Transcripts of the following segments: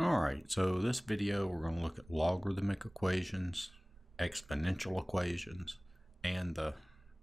All right, so this video we're going to look at logarithmic equations, exponential equations, and the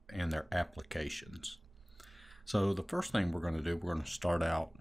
and their applications. So the first thing we're going to do, we're going to start out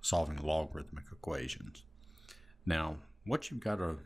solving logarithmic equations. Now, what you've got to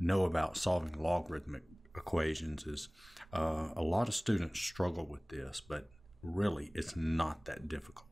know about solving logarithmic equations is uh, a lot of students struggle with this, but really it's not that difficult.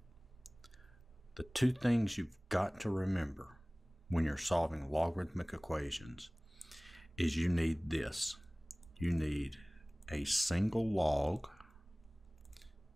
The two things you've got to remember when you're solving logarithmic equations is you need this. You need a single log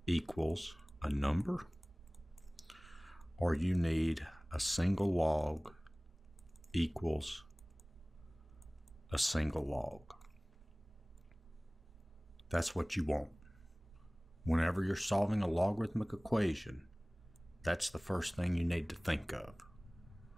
equals a number or you need a single log equals a single log. That's what you want. Whenever you're solving a logarithmic equation, that's the first thing you need to think of.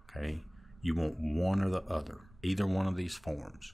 Okay? You want one or the other, either one of these forms.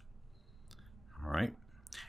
All right?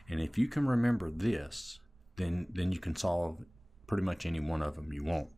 And if you can remember this, then then you can solve pretty much any one of them you want.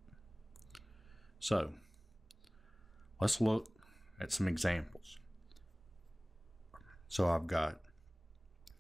So, let's look at some examples. So I've got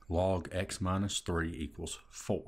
log x minus 3 equals 4.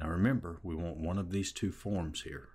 Now remember, we want one of these two forms here.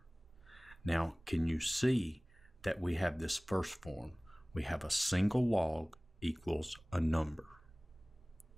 Now, can you see that we have this first form? We have a single log equals a number.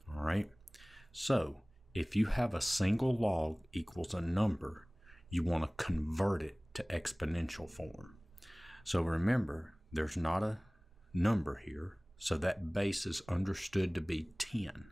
All right. So if you have a single log equals a number, you want to convert it to exponential form. So remember, there's not a number here, so that base is understood to be 10.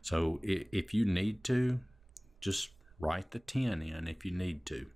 So if you need to, just write the 10 in if you need to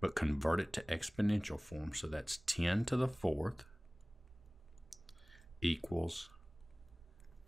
but convert it to exponential form. So that's 10 to the fourth equals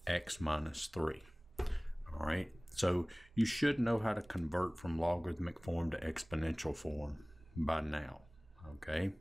x minus 3. All right, so you should know how to convert from logarithmic form to exponential form by now. Okay,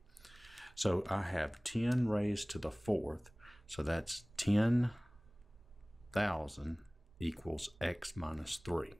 so I have 10 raised to the fourth, so that's 10,000 equals x minus 3.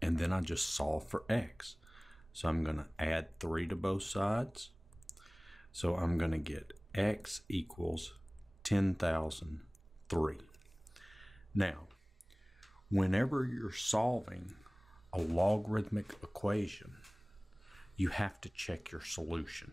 And then I just solve for x. So I'm going to add 3 to both sides. So I'm going to get x equals 10,003. Now, whenever you're solving a logarithmic equation, you have to check your solution.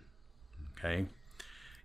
Okay?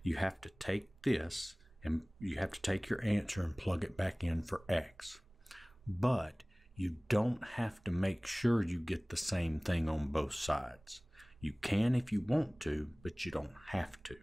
You have to take this and you have to take your answer and plug it back in for x. But you don't have to make sure you get the same thing on both sides. You can if you want to, but you don't have to.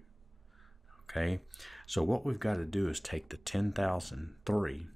Okay, so what we've got to do is take the 10,003,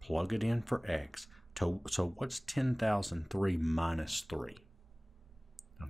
plug it in for x. To, so what's 10,003 minus 3?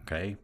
Okay,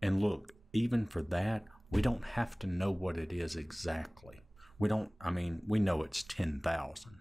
and look, even for that, we don't have to know what it is exactly. We don't, I mean, we know it's 10,000,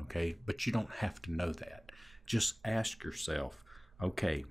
okay, but you don't have to know that just ask yourself, okay,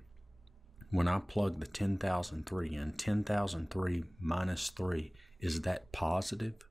when I plug the 10,003 in, 10,003 minus 3, is that positive?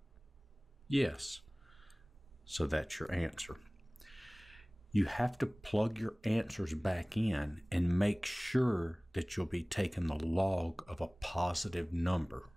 Yes. So that's your answer. You have to plug your answers back in and make sure that you'll be taking the log of a positive number.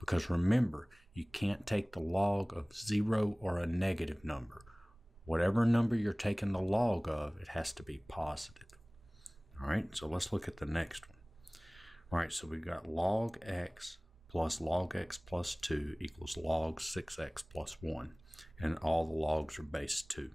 Because remember, you can't take the log of zero or a negative number whatever number you're taking the log of, it has to be positive. All right, so let's look at the next one. All right, so we've got log x plus log x plus 2 equals log 6x plus 1, and all the logs are base 2.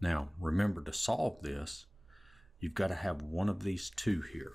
Now, remember to solve this, you've got to have one of these two here,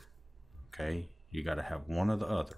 okay? You got to have one or the other.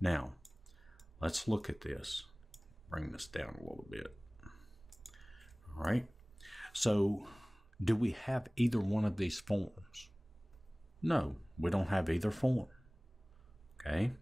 Now, let's look at this. Bring this down a little bit. All right. So, do we have either one of these forms? No, we don't have either form. Okay.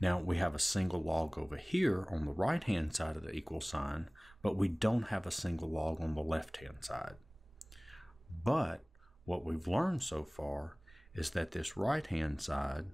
Now we have a single log over here on the right hand side of the equal sign, but we don't have a single log on the left hand side. But what we've learned so far is that this right hand side,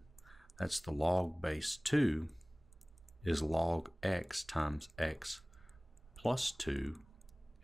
that's the log base 2, is log x times x plus 2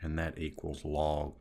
and that equals log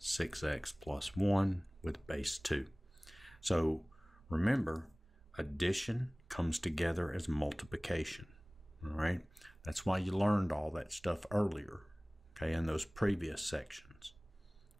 6x plus 1 with base 2. So remember, addition comes together as multiplication. All right. That's why you learned all that stuff earlier, okay, in those previous sections.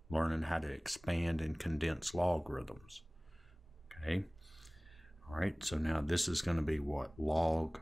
Learning how to expand and condense logarithms. Okay. All right, so now this is going to be what? Log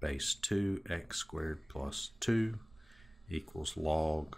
base 2 x squared plus 2 equals log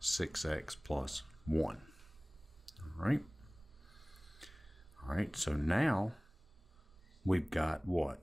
6x plus 1. All right. All right, so now we've got what?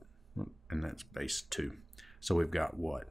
And that's base 2. So we've got what?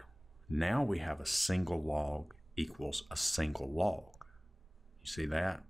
Now we have a single log equals a single log. You see that?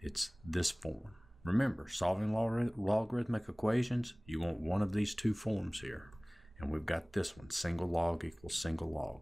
It's this form. Remember, solving logarithmic equations, you want one of these two forms here. And we've got this one, single log equals single log.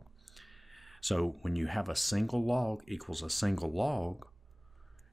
So when you have a single log equals a single log,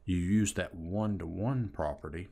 you use that one-to-one -one property.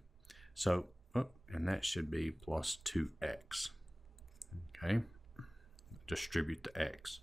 So, and that should be plus 2x. Okay, distribute the x.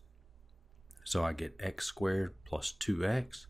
So I get x squared plus 2x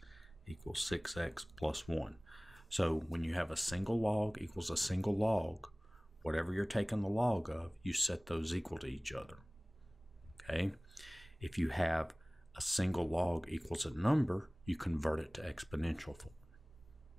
equals 6x plus 1. So when you have a single log equals a single log, whatever you're taking the log of, you set those equal to each other. Okay? If you have a single log equals a number, you convert it to exponential form.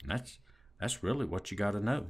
And that's that's really what you got to know.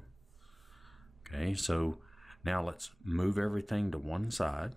Okay, so now let's move everything to one side.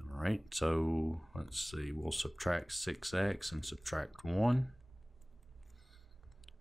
All right, so let's see, we'll subtract 6x and subtract 1.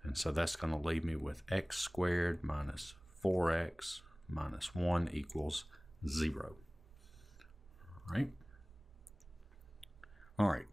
And so that's going to leave me with x squared minus 4x minus 1 equals 0. All right. All right,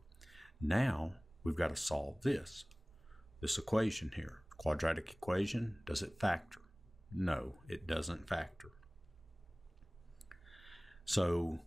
now we've got to solve this, this equation here. Quadratic equation, does it factor? No, it doesn't factor. So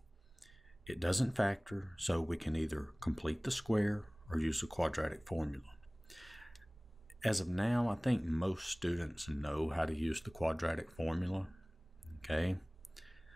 it doesn't factor, so we can either complete the square or use the quadratic formula. As of now, I think most students know how to use the quadratic formula. Okay,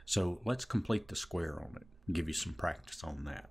so let's complete the square on it, give you some practice on that.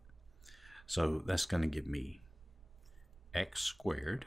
So that's going to give me x squared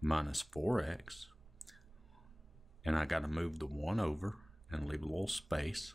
minus 4x. And I got to move the 1 over and leave a little space.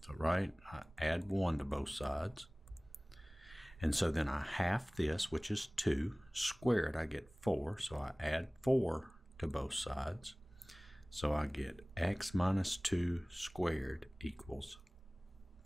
So, right, I add 1 to both sides. And so then I half this, which is 2, squared, I get 4. So I add 4 to both sides. So I get x minus 2 squared equals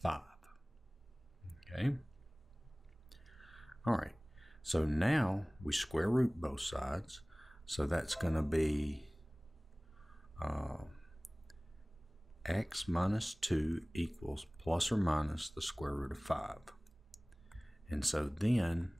5. Okay. All right. So now we square root both sides. So that's going to be uh, x minus 2 equals plus or minus the square root of 5. And so then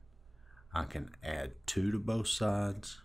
I can add 2 to both sides,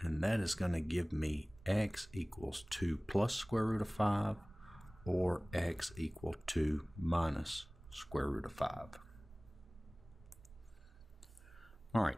and that is going to give me x equals 2 plus square root of 5, or x equal 2 minus square root of 5. All right,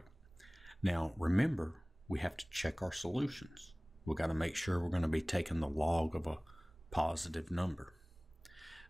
now remember, we have to check our solutions. We've got to make sure we're going to be taking the log of a positive number.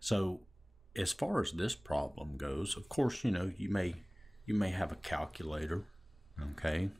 So as far as this problem goes, of course, you know, you may you may have a calculator, okay?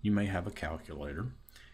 You may have a calculator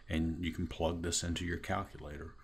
and you can plug this into your calculator.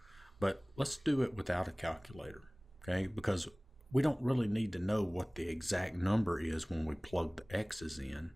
But let's do it without a calculator, okay? Because we don't really need to know what the exact number is when we plug the x's in.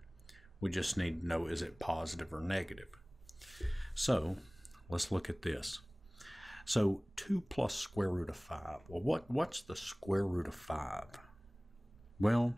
We just need to know is it positive or negative. So let's look at this. So 2 plus square root of 5. Well, what, what's the square root of 5? Well,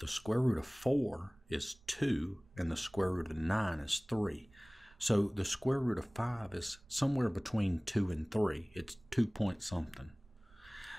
the square root of 4 is 2, and the square root of 9 is 3. So the square root of 5 is somewhere between 2 and 3. It's 2 point something.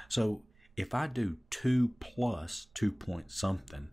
So if I do 2 plus 2 point something,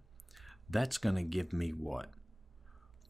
that's going to give me what?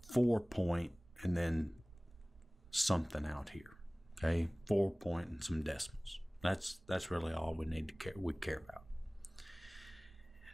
Four point and then something out here. Okay, four point and some decimals. That's that's really all we need to care we care about.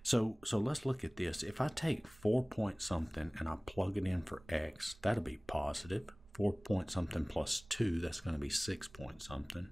So so let's look at this. If I take four point something and I plug it in for x, that'll be positive. Four point something plus two, that's going to be six point something.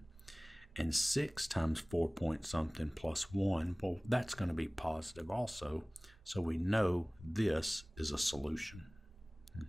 And six times four point something plus one, well, that's going to be positive also. So we know this is a solution.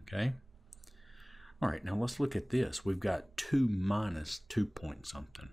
Okay? All right, now let's look at this. We've got 2 minus 2 point something.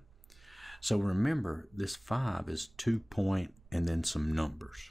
So remember, this 5 is 2 point and then some numbers.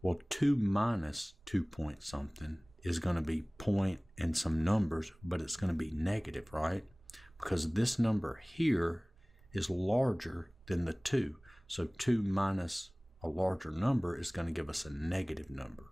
Well, 2 minus 2 point something is going to be point and some numbers, but it's going to be negative, right? Because this number here is larger than the 2. So 2 minus a larger number is going to give us a negative number.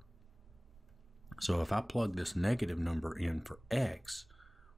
So if I plug this negative number in for x,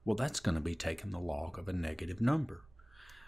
well, that's going to be taking the log of a negative number.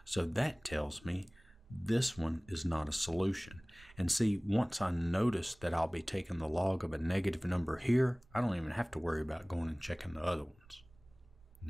So that tells me this one is not a solution. And see, once I notice that I'll be taking the log of a negative number here, I don't even have to worry about going and checking the other ones.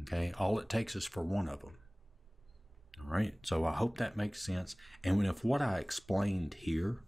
Okay, all it takes is for one of them. All right, so I hope that makes sense. And if what I explained here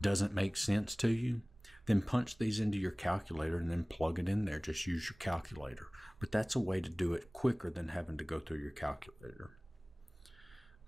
doesn't make sense to you, then punch these into your calculator and then plug it in there. Just use your calculator. But that's a way to do it quicker than having to go through your calculator.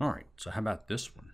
All right, so how about this one?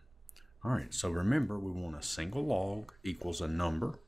All right, so remember we want a single log equals a number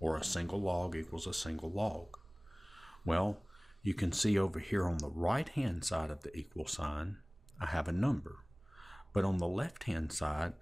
or a single log equals a single log. Well, you can see over here on the right hand side of the equal sign, I have a number. But on the left hand side,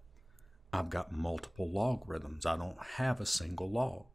I've got multiple logarithms. I don't have a single log.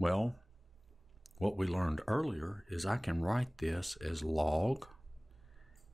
Well, what we learned earlier is I can write this as log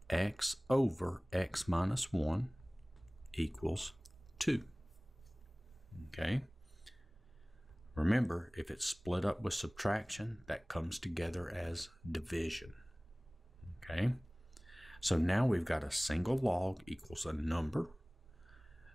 x over x minus 1 equals 2. Okay? Remember, if it's split up with subtraction, that comes together as division. Okay? So now we've got a single log equals a number.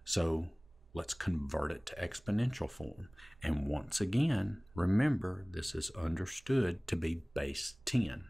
So let's convert it to exponential form. And once again, remember this is understood to be base 10.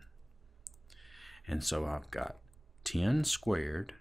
And so I've got 10 squared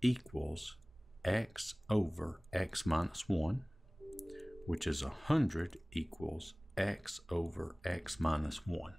equals x over x minus 1, which is 100 equals x over x minus 1.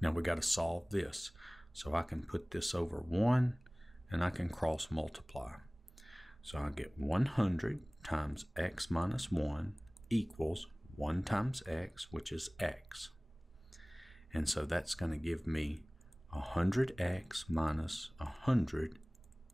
Now we got to solve this. So I can put this over 1 and I can cross multiply. So I get 100 times x minus 1 equals 1 times x, which is x. And so that's going to give me 100x minus 100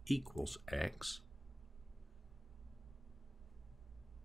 equals x.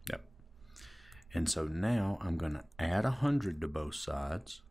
Yep. And so now I'm going to add 100 to both sides,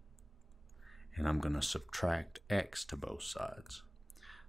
and I'm going to subtract x to both sides.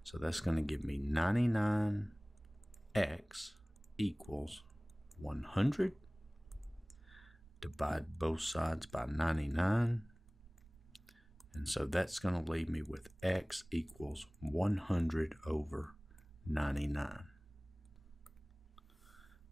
So that's going to give me 99x equals 100. Divide both sides by 99. And so that's going to leave me with x equals 100 over 99.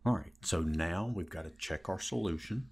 All right, so now we've got to check our solution.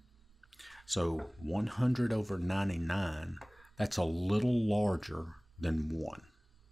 So 100 over 99, that's a little larger than 1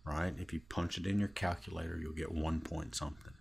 right? If you punch it in your calculator, you'll get one point something.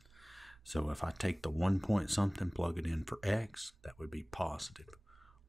So if I take the one point something, plug it in for x, that would be positive.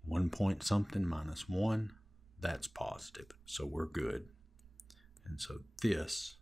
One point something minus one, that's positive. So we're good. And so this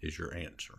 is your answer.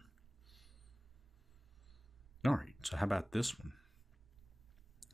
All right, so how about this one?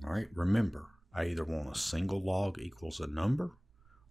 All right, remember, I either want a single log equals a number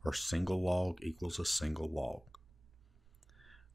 or single log equals a single log.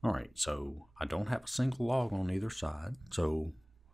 All right, so I don't have a single log on either side, so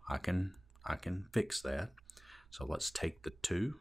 I can I can fix that. So let's take the 2,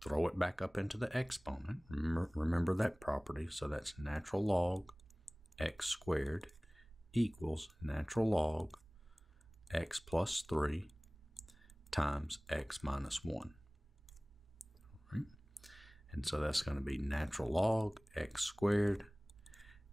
throw it back up into the exponent. Remember, remember that property. So that's natural log x squared equals natural log x plus 3 times x minus 1. And so that's going to be natural log x squared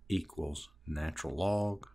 equals natural log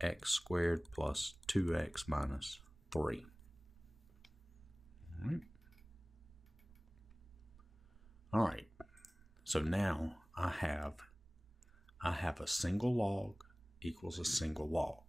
x squared plus 2x minus 3. All right. All right. So now I have I have a single log equals a single log.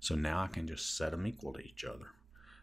So now I can just set them equal to each other.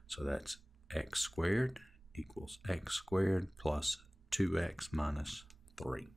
So that's x squared equals x squared plus 2x minus 3.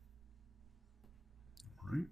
All right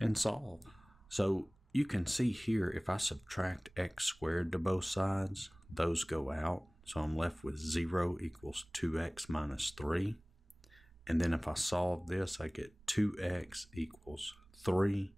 and solve. So you can see here, if I subtract x squared to both sides, those go out. So I'm left with 0 equals 2x minus 3. And then if I solve this, I get 2x equals 3.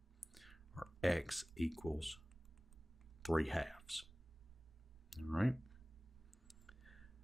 or x equals 3 halves. All right.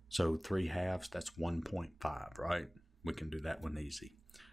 So 3 halves, that's 1.5, right? We can do that one easy.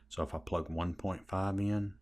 So if I plug 1.5 in,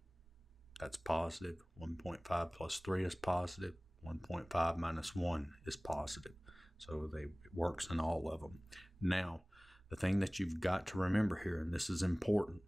that's positive. 1.5 plus 3 is positive. 1.5 minus 1 is positive. So they, it works in all of them. Now, the thing that you've got to remember here, and this is important,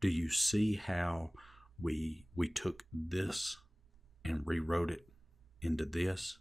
do you see how we we took this and rewrote it into this?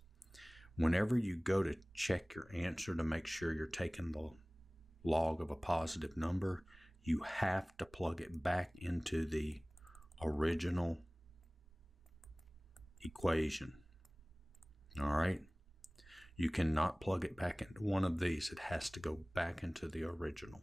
Whenever you go to check your answer to make sure you're taking the log of a positive number, you have to plug it back into the original equation. All right. You cannot plug it back into one of these. It has to go back into the original.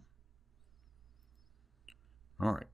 All right.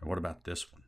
Now what about this one?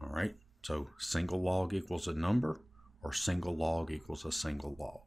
All right. So single log equals a number or single log equals a single log.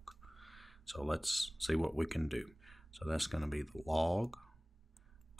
So let's see what we can do. So that's going to be the log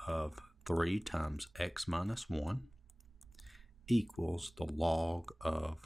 of 3 times x minus 1 equals the log of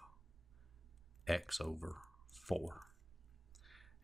x over 4.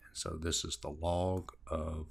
And so this is the log of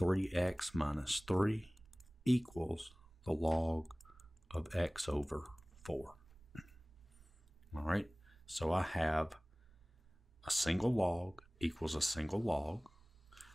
3x minus 3 equals the log of x over 4. All right, so I have a single log equals a single log.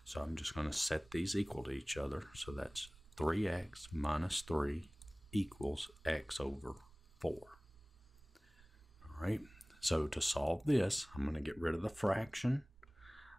So I'm just going to set these equal to each other. So that's 3x minus 3 equals x over 4. All right, so to solve this, I'm going to get rid of the fraction.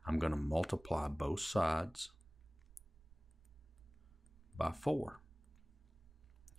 I'm going to multiply both sides by 4.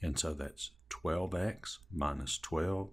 And so that's 12x minus 12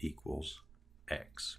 equals x.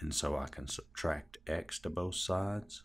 And so I can subtract x to both sides,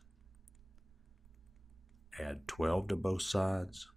add 12 to both sides,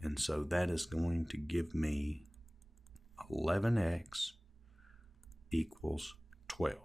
and so that is going to give me 11x equals 12.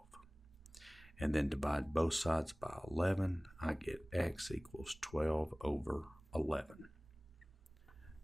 And then divide both sides by 11, I get x equals 12 over 11.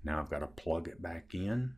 Now I've got to plug it back in,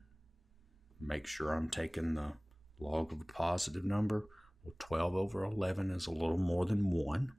make sure I'm taking the log of a positive number. Well, 12 over 11 is a little more than 1.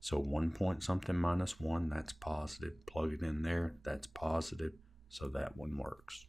So 1 point something minus 1, that's positive. Plug it in there, that's positive. So that one works.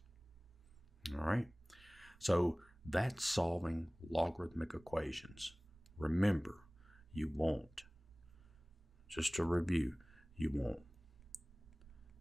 All right. So that's solving logarithmic equations. Remember, you want, just to review, you want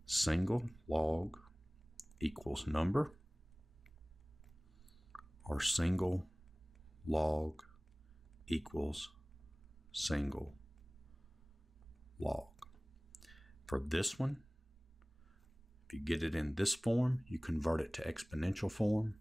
single log equals number or single log equals single log. For this one, if you get it in this form, you convert it to exponential form.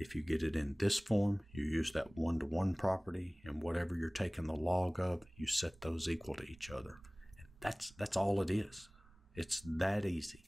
If you get it in this form, you use that one-to-one -one property, and whatever you're taking the log of, you set those equal to each other. And that's that's all it is. It's that easy.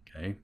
Okay.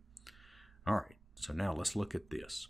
All right. So now let's look at this.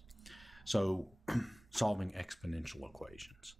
So solving exponential equations.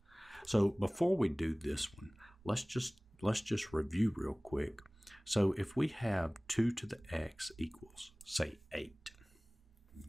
So before we do this one, let's just let's just review real quick. So if we have 2 to the x equals, say, 8,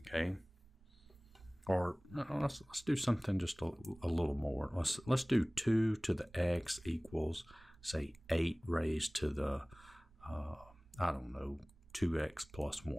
okay? Or let's, let's do something just a, a little more. Let's, let's do 2 to the x equals, say, 8 raised to the, uh, I don't know, 2x plus 1.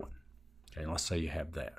Okay, let's say you have that.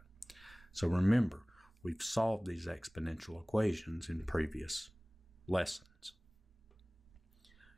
So remember, we've solved these exponential equations in previous lessons.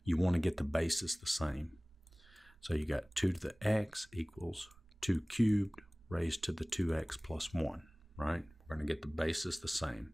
You want to get the basis the same. So you got 2 to the x equals 2 cubed raised to the 2x plus 1, right? We're going to get the basis the same.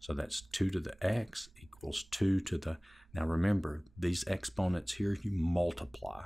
So that's 2 to the x equals 2 to the... Now remember, these exponents here, you multiply.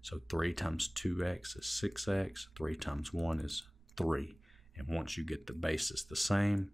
So 3 times 2x is 6x, 3 times 1 is 3. And once you get the basis the same,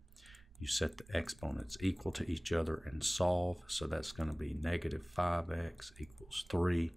you set the exponents equal to each other and solve. So that's going to be negative 5x equals 3,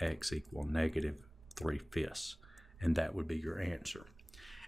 x equal negative 3 fifths. And that would be your answer.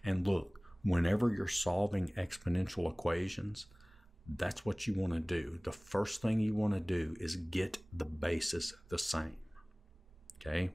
And look, whenever you're solving exponential equations, that's what you want to do. The first thing you want to do is get the basis the same. Okay?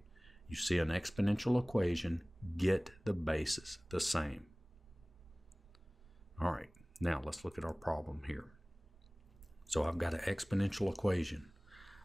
You see an exponential equation, get the basis the same. All right, now let's look at our problem here. So I've got an exponential equation.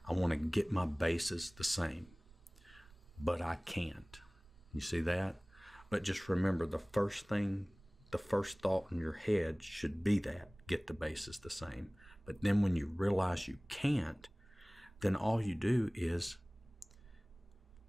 I want to get my bases the same, but I can't. You see that? But just remember the first thing, the first thought in your head should be that get the bases the same. But then when you realize you can't, then all you do is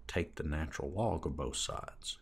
take the natural log of both sides.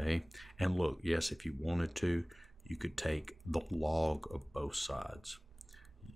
Okay, and look, yes, if you wanted to, you could take the log of both sides.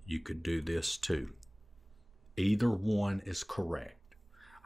You could do this too. Either one is correct.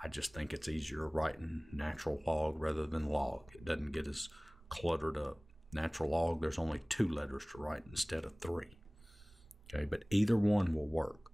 I just think it's easier writing natural log rather than log. It doesn't get as cluttered up. Natural log, there's only two letters to write instead of three. Okay, but either one will work.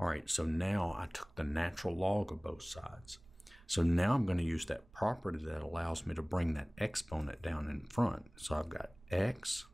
All right, so now I took the natural log of both sides. So now I'm going to use that property that allows me to bring that exponent down in front. So I've got x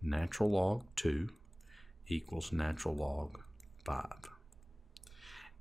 natural log 2 equals natural log 5.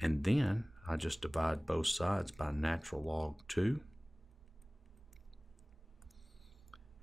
And then I just divide both sides by natural log 2.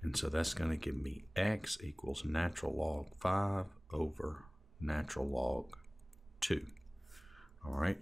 And so that's going to give me x equals natural log 5 over natural log 2. All right.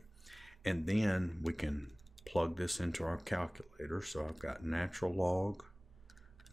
And then we can plug this into our calculator. So I've got natural log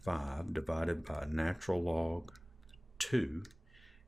5 divided by natural log 2.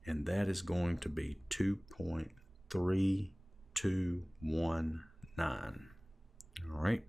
And that is going to be 2.3219. All right.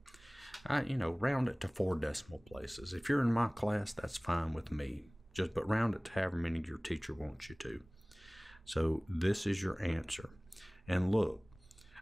I, you know, round it to four decimal places. If you're in my class, that's fine with me. Just but round it to however many your teacher wants you to. So this is your answer. And look,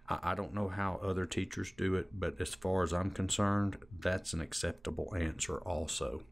I, I don't know how other teachers do it, but as far as I'm concerned, that's an acceptable answer also.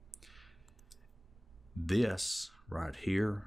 This right here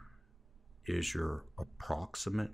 is your approximate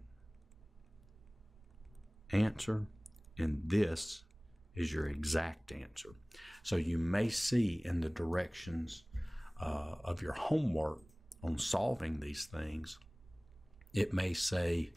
answer, and this is your exact answer. So you may see in the directions uh, of your homework on solving these things, it may say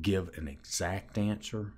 give an exact answer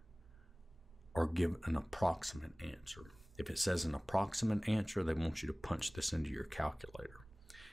or give an approximate answer. If it says an approximate answer, they want you to punch this into your calculator.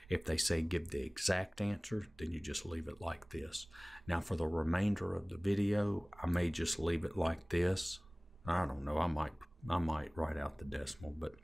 If they say give the exact answer, then you just leave it like this. Now for the remainder of the video, I may just leave it like this. I don't know. I might I might write out the decimal, but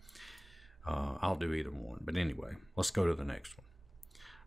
uh, I'll do either one. But anyway, let's go to the next one.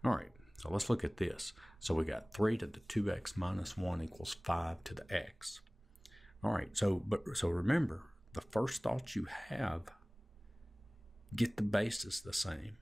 All right, so let's look at this. So we got 3 to the 2x minus 1 equals 5 to the x. All right, so but so remember, the first thought you have, get the basis the same.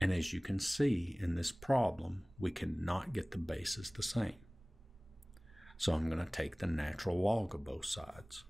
And as you can see in this problem, we cannot get the bases the same. So I'm going to take the natural log of both sides.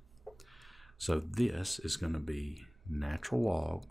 So this is going to be natural log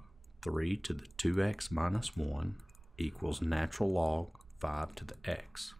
3 to the 2x minus 1 equals natural log 5 to the x.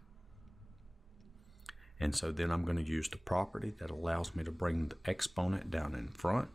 And so then I'm going to use the property that allows me to bring the exponent down in front.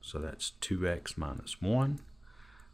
So that's 2x minus 1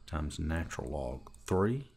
times natural log 3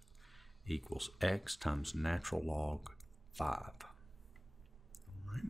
equals x times natural log 5. All right.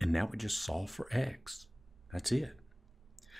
And now we just solve for x. That's it.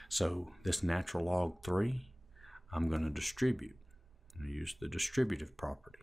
So this natural log 3, I'm going to distribute. I'm going to use the distributive property.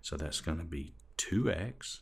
So that's going to be 2x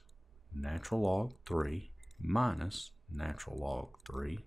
natural log 3 minus natural log 3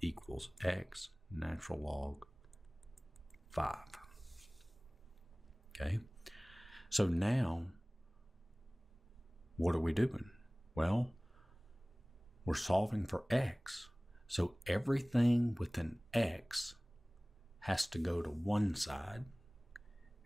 equals x natural log 5. Okay, so now what are we doing? Well, we're solving for x. So everything with an x has to go to one side.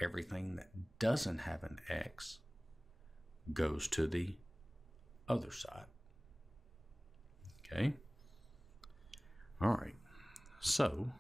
Everything that doesn't have an x goes to the other side. Okay? All right. So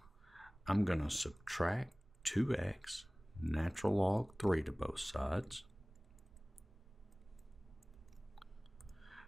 I'm going to subtract 2x natural log 3 to both sides.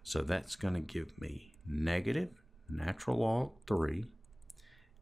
So that's going to give me negative natural log 3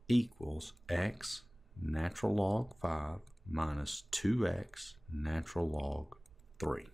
equals x natural log 5 minus 2x natural log 3.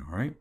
All right.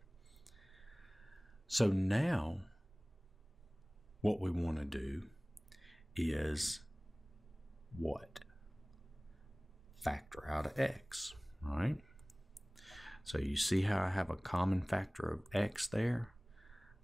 So now what we want to do is what? factor out of x, right? So you see how I have a common factor of x there?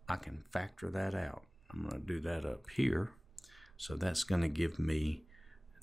I can factor that out. I'm going to do that up here. So that's going to give me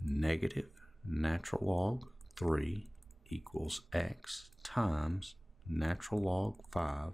negative natural log 3 equals x times natural log 5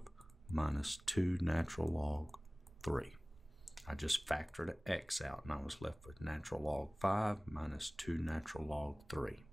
minus 2 natural log 3. I just factored x out and I was left with natural log 5 minus 2 natural log 3.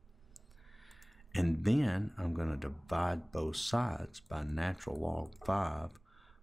And then I'm going to divide both sides by natural log 5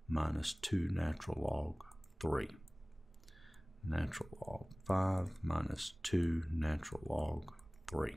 minus 2 natural log 3. Natural log 5 minus 2 natural log 3.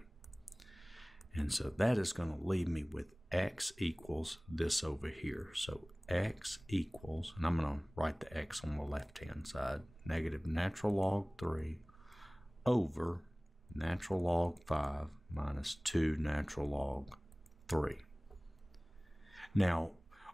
And so that is going to leave me with x equals this over here. So x equals, and I'm going to write the x on the left-hand side, negative natural log 3 over natural log 5 minus 2 natural log 3. Now,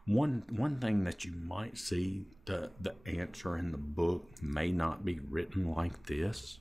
one, one thing that you might see, the, the answer in the book may not be written like this.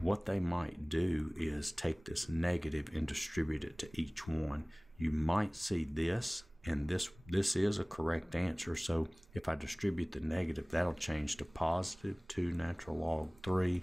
What they might do is take this negative and distribute it to each one. You might see this, and this this is a correct answer. So if I distribute the negative, that'll change to positive 2 natural log 3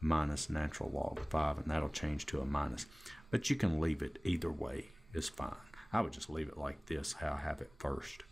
minus natural log 5, and that'll change to a minus. But you can leave it either way, it's fine. I would just leave it like this, how I have it first.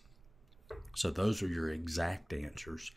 So those are your exact answers.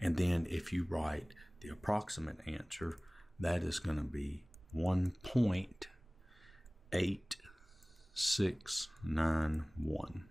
And then if you write the approximate answer, that is going to be 1.8691.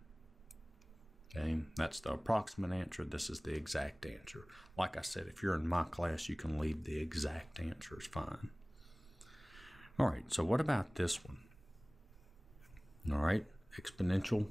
Okay, that's the approximate answer. This is the exact answer. Like I said, if you're in my class, you can leave the exact answers fine. All right, so what about this one? All right, exponential,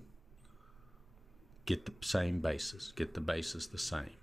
get the same basis, get the basis the same.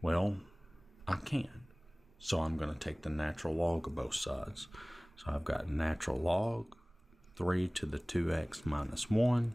Well, I can. So I'm going to take the natural log of both sides. So I've got natural log 3 to the 2x minus 1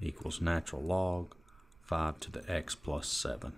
equals natural log 5 to the x plus 7.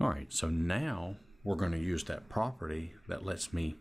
All right, so now we're going to use that property that lets me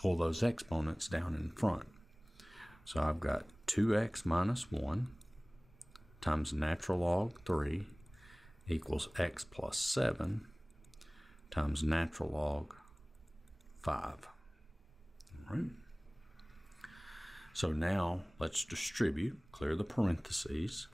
pull those exponents down in front. So I've got 2x minus 1 times natural log 3 equals x plus 7 times natural log 5. All right. So now let's distribute, clear the parentheses.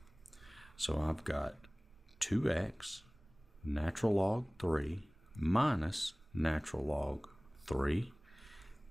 So I've got 2x natural log 3 minus natural log 3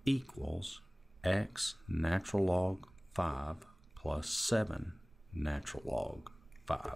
equals x natural log 5 plus 7 natural log 5.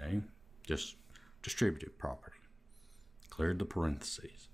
Okay, just distributive property. Cleared the parentheses.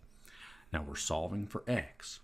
Now we're solving for x.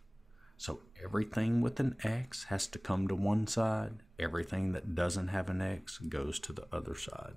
So everything with an x has to come to one side. Everything that doesn't have an x goes to the other side.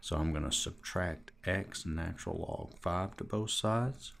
So I'm going to subtract x natural log 5 to both sides.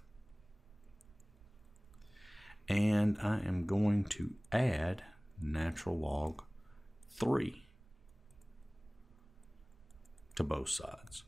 And I am going to add natural log 3 to both sides.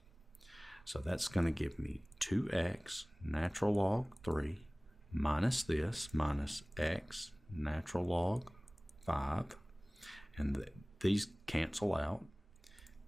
So that's going to give me 2x natural log 3 minus this minus x natural log 5 and th these cancel out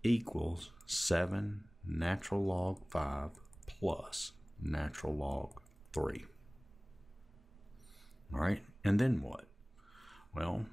equals 7 natural log 5 plus natural log 3. All right, and then what? Well,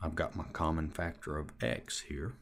I've got my common factor of x here.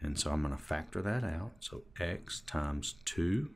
And so I'm going to factor that out. So x times 2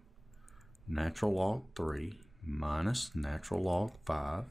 natural log 3 minus natural log 5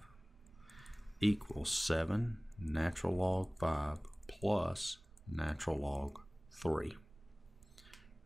equals 7 natural log 5 plus natural log 3.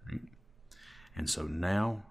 Right? And so now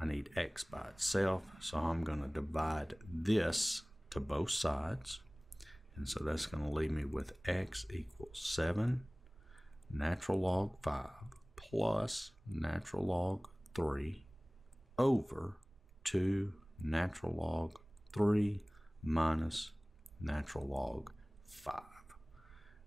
I need x by itself, so I'm going to divide this to both sides. And so that's going to leave me with x equals 7 natural log 5 plus natural log 3 over 2 natural log 3 minus natural log 5.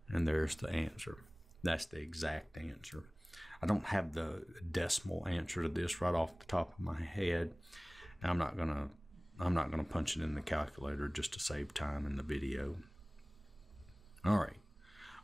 And there's the answer. That's the exact answer. I don't have the decimal answer to this right off the top of my head. And I'm not going to I'm not going to punch it in the calculator just to save time in the video. All right.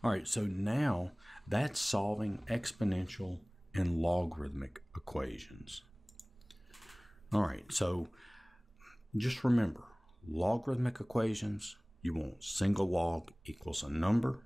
All right, so now that's solving exponential and logarithmic equations. All right, so just remember, logarithmic equations, you want single log equals a number.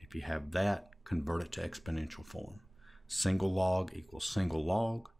If you have that, convert it to exponential form. Single log equals single log.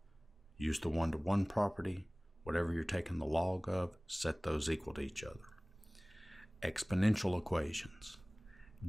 Use the one-to-one -one property. Whatever you're taking the log of, set those equal to each other. Exponential equations.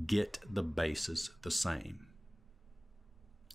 Get the bases the same.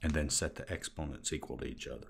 And then set the exponents equal to each other.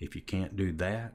If you can't do that,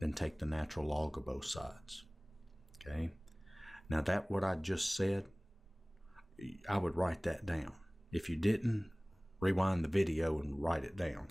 then take the natural log of both sides. Okay? Now that what I just said, I would write that down. If you didn't, rewind the video and write it down.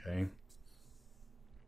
Okay?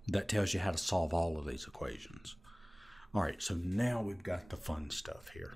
That tells you how to solve all of these equations. All right, so now we've got the fun stuff here.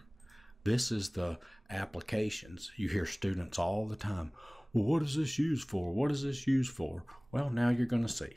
This is the applications. You hear students all the time, well, what is this used for? What is this used for? Well, now you're going to see.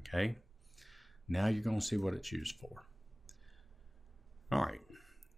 Okay? Now you're going to see what it's used for. All right,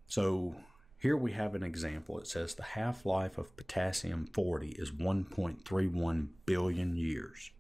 so here we have an example. It says the half-life of potassium 40 is 1.31 billion years.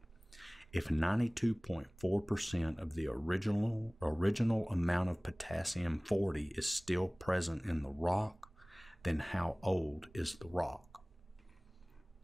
If 92.4% of the original original amount of potassium 40 is still present in the rock, then how old is the rock?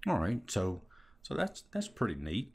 All right, so so that's that's pretty neat.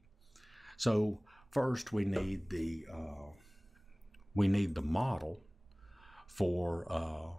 So first we need the uh, we need the model for uh,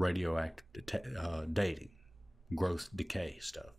radioactive uh, dating, growth decay stuff.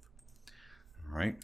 All right.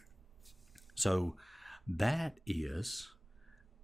So that is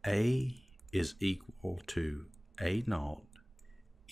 A is equal to A naught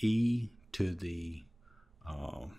E to the um,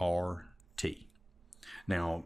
RT. Now,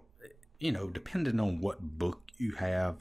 you know, depending on what book you have,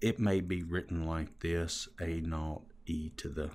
it may be written like this A naught E to the.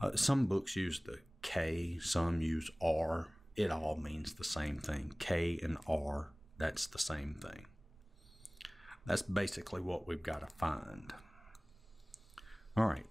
Uh, some books use the K, some use R. It all means the same thing. K and R, that's the same thing. That's basically what we've got to find. All right.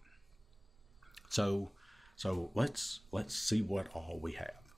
So so let's let's see what all we have.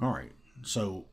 All right. So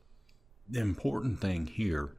the important thing here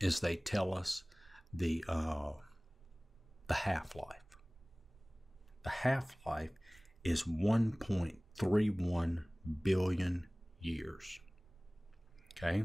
is they tell us the uh, the half life. The half life is 1.31 billion years. Okay?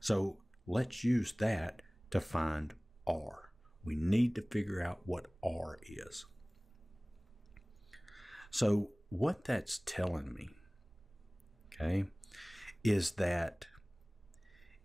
So let's use that to find R. We need to figure out what R is. So what that's telling me, okay, is that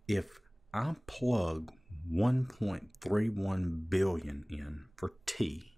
if I plug 1.31 billion in for T,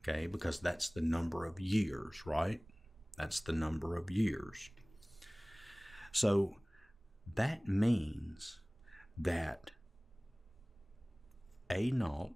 okay, because that's the number of years, right? That's the number of years. So that means that A naught,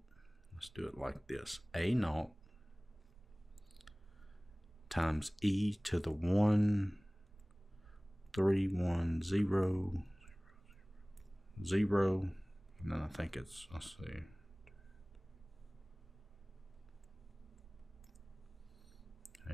let's do it like this A naught times E to the 1, 3, 1, 0, 0, and then I think it's, let's see,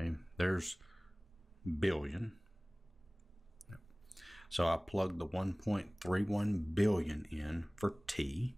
Okay, there's billion. So I plug the 1.31 billion in for T,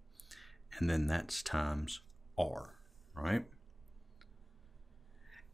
and then that's times R, right?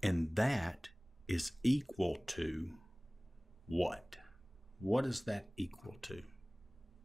And that is equal to what? What is that equal to?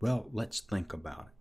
Well, let's think about it.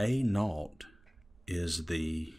A naught is the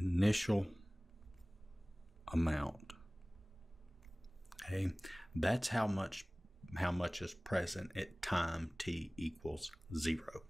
initial amount. Okay, that's how much how much is present at time t equals zero.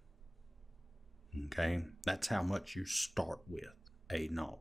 Okay, that's how much you start with a naught.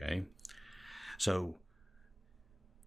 Okay, so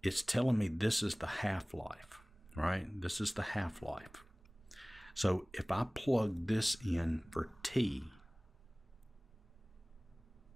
it's telling me this is the half life, right? This is the half life. So if I plug this in for T,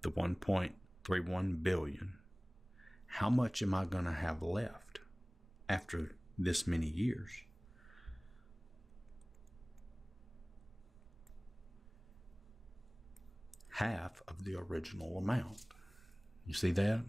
the 1.31 billion, how much am I going to have left after this many years? half of the original amount. You see that?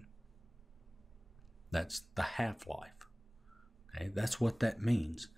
That's the half life. Okay, that's what that means.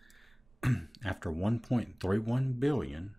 After 1.31 billion,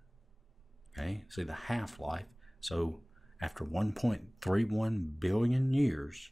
okay, see the half life. So after 1.31 billion years,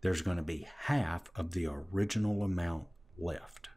there's going to be half of the original amount left.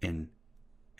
And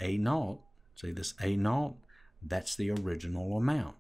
A naught, see this A naught, that's the original amount.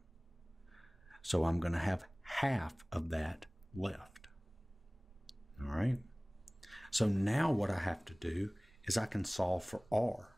So I'm going to have half of that left. All right. So now what I have to do is I can solve for R.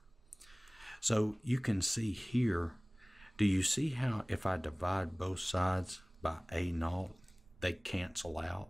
So you can see here, do you see how if I divide both sides by A naught, they cancel out?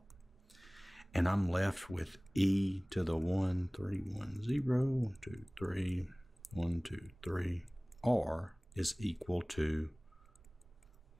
And I'm left with E to the 1, 3, 1, 0, 1, 2, 3, 1, 2, 3. R is equal to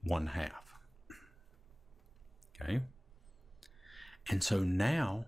1 half. Okay? And so now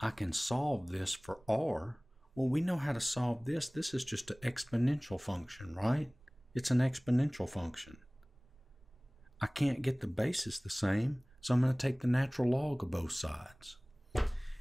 I can solve this for r. Well, we know how to solve this. This is just an exponential function, right? It's an exponential function. I can't get the basis the same, so I'm going to take the natural log of both sides.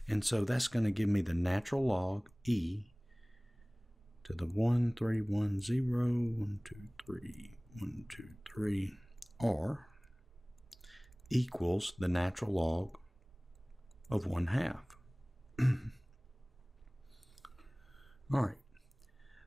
And so that's going to give me the natural log e to the 1, 3, 1, 0, 1, 2, 3, 1, 2, 3, r equals the natural log of 1 half. All right.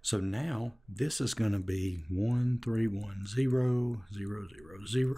So now this is going to be 1, 3, 1, 0, 0, 0, 0, 0,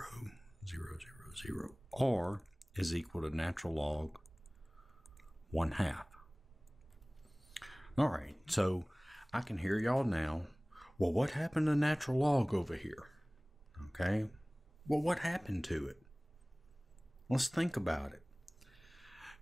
0, 0. R is equal to natural log 1 half. All right. So I can hear y'all now. Well, what happened to natural log over here? Okay. Well, what happened to it? Let's think about it.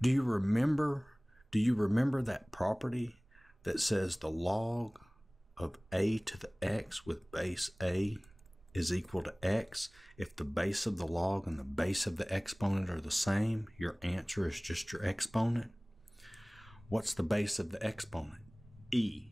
Do you remember do you remember that property that says the log of a to the x with base a is equal to x? If the base of the log and the base of the exponent are the same, your answer is just your exponent. What's the base of the exponent? e.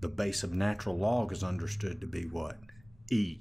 The base of natural log is understood to be what? e.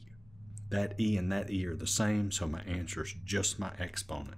That e and that e are the same, so my answer is just my exponent.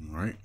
All right.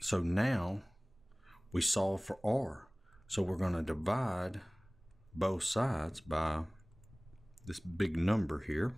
So now we solve for r. So we're going to divide both sides by this big number here.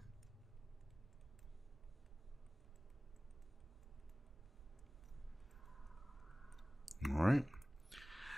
All right.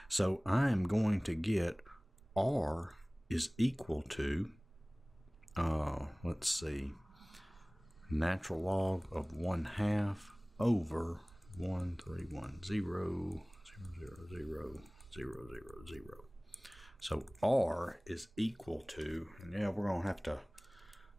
So I am going to get r is equal to, uh, let's see, natural log of 1 half over one three one zero zero zero zero zero zero. So R is equal to, and yeah, we're gonna have to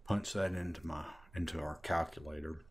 punch that into my into our calculator,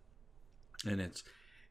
and it's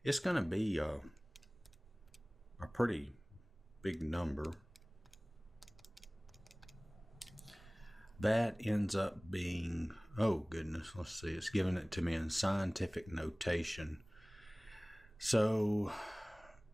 it's gonna be a a pretty big number. That ends up being oh goodness, let's see, it's giving it to me in scientific notation so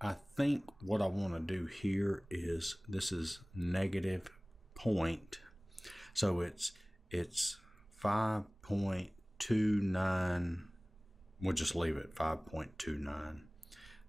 I think what I want to do here is this is negative point. So it's it's 5.29 we'll just leave it 5.29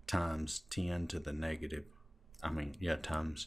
times 10 to the negative I mean yeah times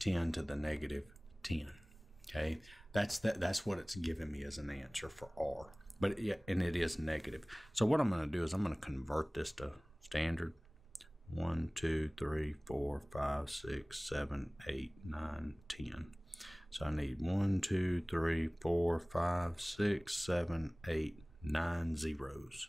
10 to the negative 10 okay that's that that's what it's giving me as an answer for R but yeah and it is negative so what I'm going to do is I'm going to convert this to standard. One, two, three, four, five, six, seven, eight, nine, ten. So I need one, two, three, four, five, six, seven, eight, nine zeros.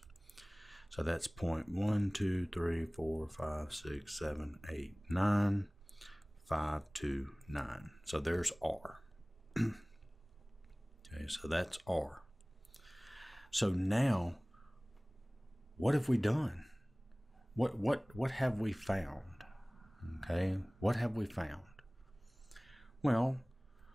So that's point one, two, three, four, five, six, seven, eight, nine, five, two, nine. So there's R. okay, so that's R. So now, what have we done? What what what have we found? Okay, what have we found? Well,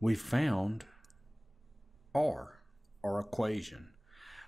we found R, our equation.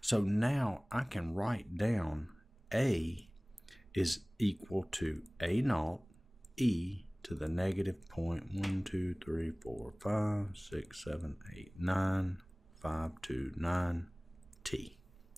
So now I can write down A is equal to A naught E to the negative point one, two, three, four, five, six, seven, eight, nine, 529t.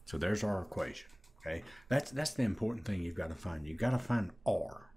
So there's our equation. Okay, that's that's the important thing you've got to find. You've got to find r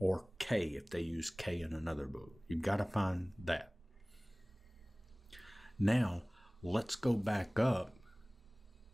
or k if they use k in another book. You've got to find that. Now let's go back up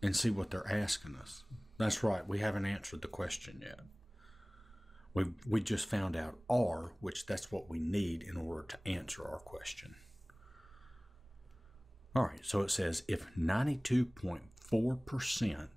and see what they're asking us. That's right, we haven't answered the question yet. We, we just found out R, which that's what we need in order to answer our question. All right, so it says if 92.4%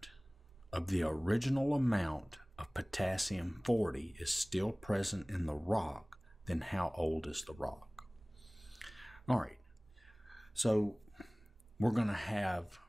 of the original amount of potassium 40 is still present in the rock, then how old is the rock? All right, so we're going to have,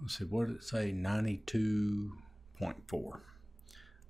let's see, what did it say? 92.4.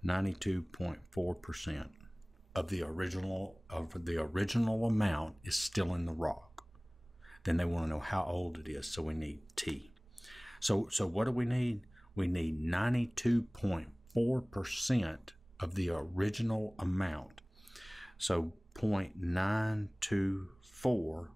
92.4% of the original of the original amount is still in the rock. Then they want to know how old it is, so we need T. So so what do we need? We need 92.4% of the original amount. So 0.924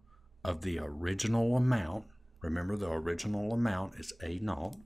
of the original amount, remember the original amount is A naught,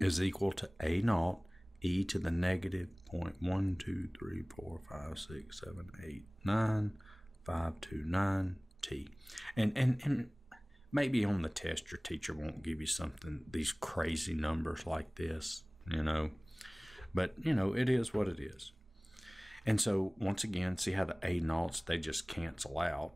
is equal to A naught e to the negative 0.1, 2, 3, 4, 5, 6, 7, 8, 9, 5, 2, 9, t. And, and, and maybe on the test your teacher won't give you something, these crazy numbers like this, you know. But, you know, it is what it is. And so, once again, see how the A naughts, they just cancel out.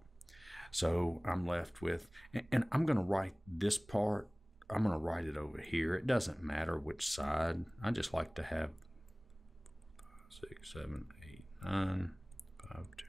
So I'm left with, and I'm going to write this part I'm going to write it over here. It doesn't matter which side. I just like to have six, seven, eight, nine, five, two.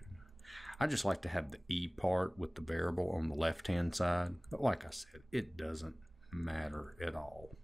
I just like to have the E part with the variable on the left-hand side. But like I said, it doesn't matter at all.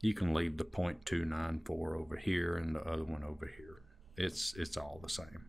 You can leave the 0.294 over here and the other one over here. It's, it's all the same.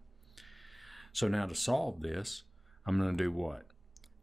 So now to solve this, I'm going to do what?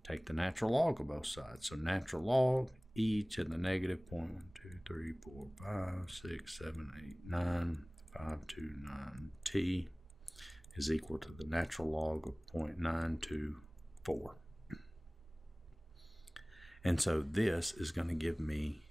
Take the natural log of both sides. So natural log e to the negative 0.1, 2, 3, 4, 5, 6, 7, 8, 9, 5, 2, 9 t is equal to the natural log of 0.924. And so this is going to give me,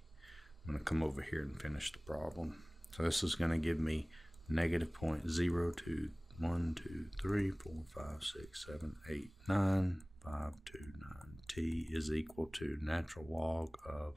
I'm going to come over here and finish the problem. So this is going to give me negative 0.02, 1, 2, 3, 4, 5, 6, 7, 8, 9, 529t is equal to natural log of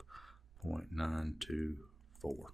0.924. All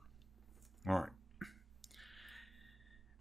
right.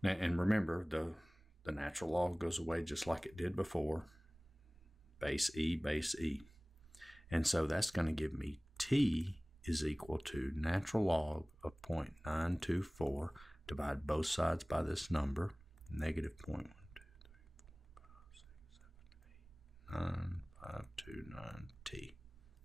Now, and remember, the, the natural log goes away just like it did before. Base E, base E. And so that's going to give me t is equal to natural log of 0.924. Divide both sides by this number, negative 0.1 nine five two nine T.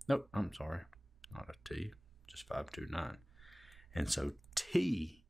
Nope, I'm sorry, not a T, just five two nine. And so T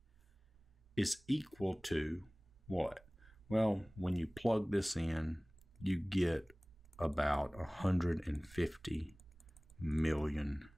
is equal to what? Well, when you plug this in, you get about 150 million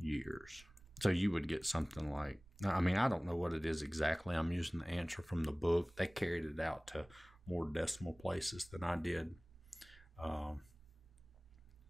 years. So you would get something like, I mean, I don't know what it is exactly. I'm using the answer from the book. They carried it out to more decimal places than I did. Um,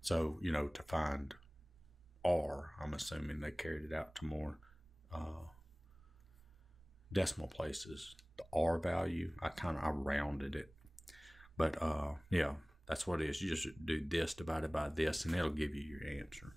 so, you know, to find R, I'm assuming they carried it out to more uh, decimal places. The R value, I kind of I rounded it, but uh, yeah, that's what it is. You just do this divided by this, and it'll give you your answer.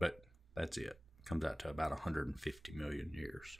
But that's it. comes out to about 150 million years.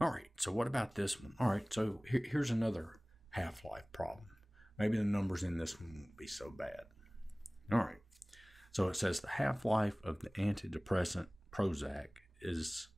All right, so what about this one? All right, so here, here's another half-life problem. Maybe the numbers in this one won't be so bad. All right. So it says the half-life of the antidepressant Prozac is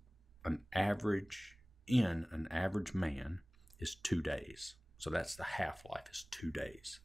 an average in an average man is two days. So that's the half-life is two days.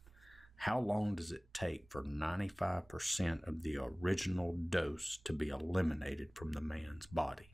How long does it take for 95% of the original dose to be eliminated from the man's body?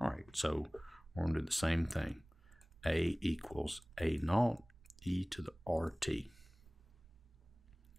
All right, so we're going to do the same thing. A equals A naught e to the RT.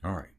All right.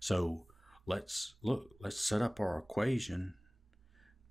So let's look, let's set up our equation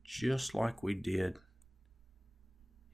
just like we did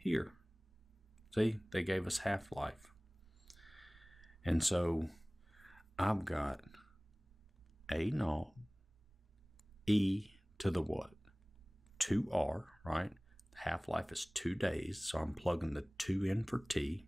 here. See, they gave us half-life. And so I've got A naught e to the what? 2r, right? Half life is two days, so I'm plugging the 2 in for t,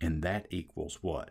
and that equals what?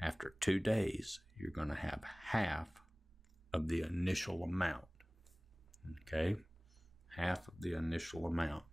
After two days, you're going to have half of the initial amount. Okay? Half of the initial amount.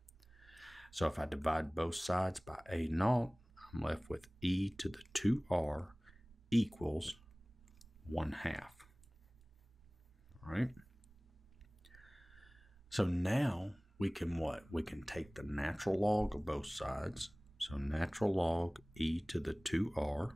So if I divide both sides by a naught, I'm left with e to the 2r equals 1 half. All right? So now we can what? We can take the natural log of both sides. So natural log e to the 2r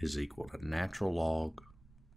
is equal to natural log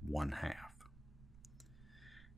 1 half.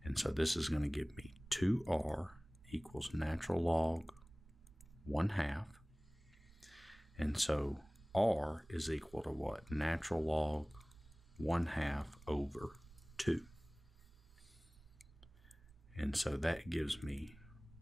And so this is going to give me 2r equals natural log 1 half. And so r is equal to what? Natural log 1 half over 2. And so that gives me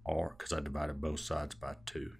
r, because I divided both sides by 2.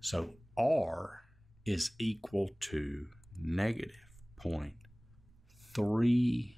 So r is equal to negative point three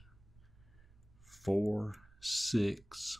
four six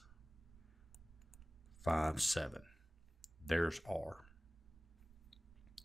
five seven. There's r.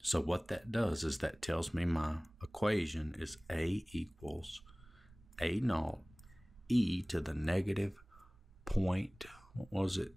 So what that does is that tells me my equation is a equals a naught e to the negative point what was it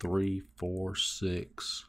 three four six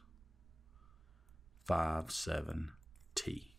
five seven t.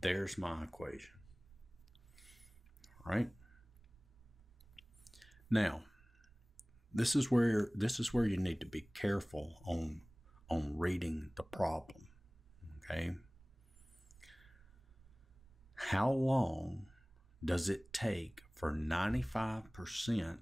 There's my equation right? Now, this is where this is where you need to be careful on on reading the problem. Okay? How long does it take for 95%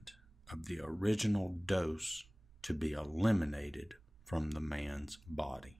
of the original dose to be eliminated from the man's body?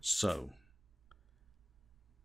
So,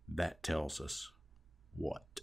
that tells us what?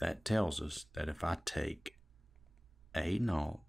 That tells us that if I take A naught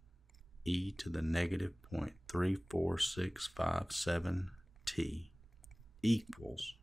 e to the negative 0.34657 t equals,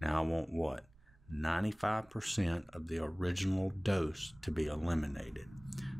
now I want what? 95% of the original dose to be eliminated.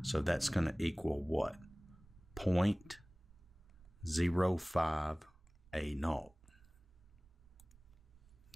So that's going to equal what? 0.05 A naught.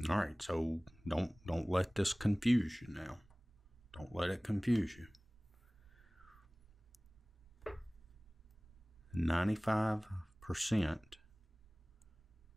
All right, so don't don't let this confuse you now. Don't let it confuse you. 95%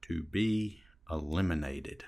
to be eliminated.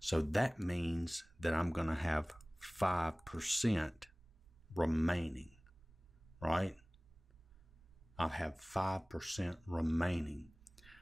So that means that I'm going to have 5% remaining, right? I have 5% remaining.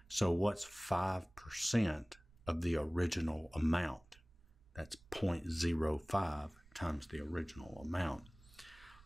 So what's 5%? of the original amount. That's 0.05 times the original amount.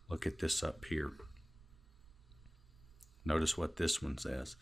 Look at this up here. Notice what this one says.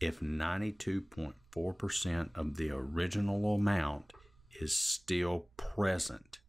If 92.4% of the original amount is still present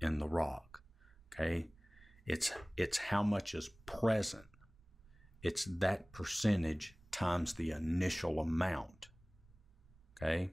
in the rock, okay? It's it's how much is present. It's that percentage times the initial amount. Okay?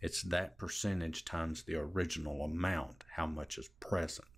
It's that percentage times the original amount, how much is present.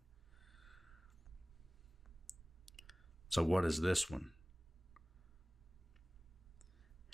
So, what is this one?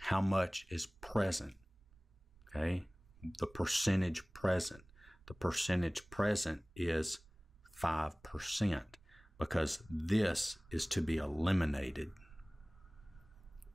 How much is present? Okay, the percentage present. The percentage present is 5% because this is to be eliminated.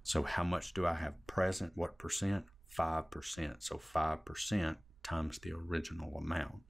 So, how much do I have present? What percent? 5%. So 5% times the original amount.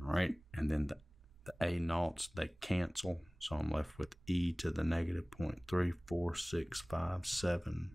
All right, and then the, the A naughts, they cancel. So I'm left with E to the negative 0.34657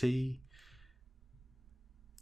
T.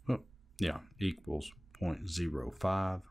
Oh, yeah, equals 0.05.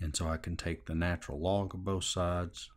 And so I can take the natural log of both sides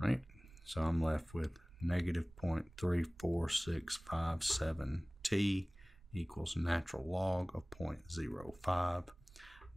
right? So I'm left with negative 0.34657 t equals natural log of 0.05.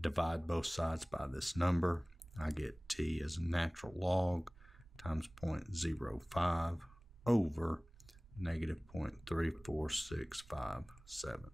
Divide both sides by this number. I get t as natural log times 0.05 over negative 0.34657.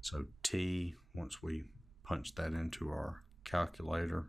So T, once we punch that into our calculator,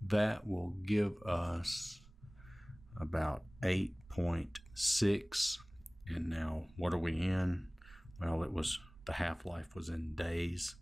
that will give us about 8.6. And now, what are we in? Well, it was the half life was in days.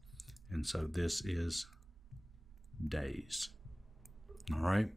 And so this is days. All right.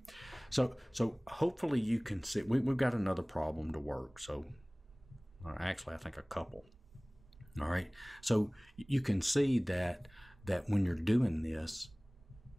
So, so hopefully you can see, we, we've got another problem to work. So, actually, I think a couple. All right. So you can see that, that when you're doing this,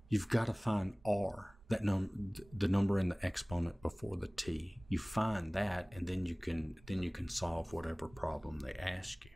you've got to find R, that num the number in the exponent before the t. You find that, and then you can then you can solve whatever problem they ask you.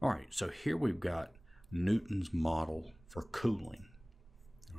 All right, so here we've got Newton's model for cooling.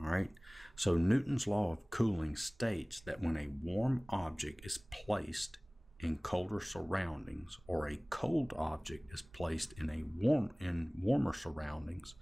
All right, so Newton's law of cooling states that when a warm object is placed in colder surroundings or a cold object is placed in a warm in warmer surroundings,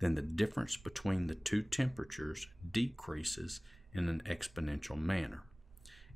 then the difference between the two temperatures decreases in an exponential manner.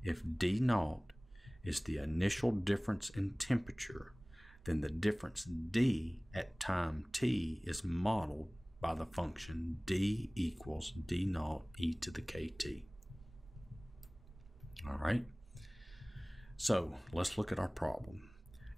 If D naught is the initial difference in temperature, then the difference D at time t is modeled by the function D equals D naught e to the kt. All right. So let's look at our problem.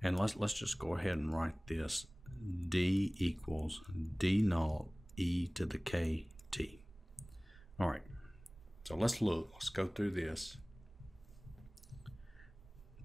And let's, let's just go ahead and write this d equals d naught e to the kt. All right, so let's look. Let's go through this.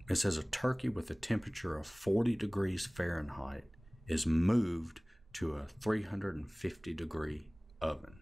It says a turkey with a temperature of 40 degrees Fahrenheit is moved to a 350 degree oven.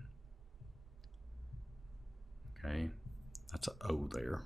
Okay, that's an O there.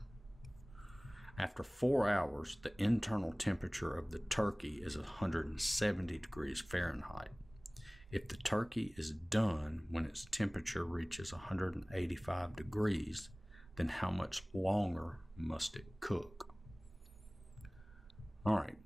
After four hours, the internal temperature of the turkey is 170 degrees Fahrenheit. If the turkey is done when its temperature reaches 185 degrees, then how much longer must it cook? All right.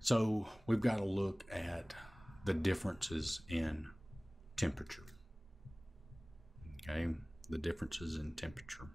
So we've got to look at the differences in temperature. Okay, the differences in temperature.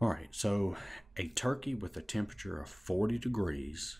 All right, so a turkey with a temperature of 40 degrees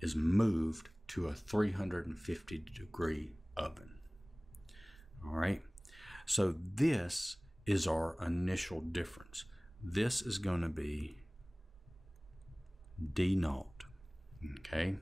is moved to a 350 degree oven. All right, so this is our initial difference. This is going to be D naught. Okay,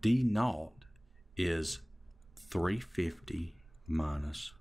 D naught is 350 minus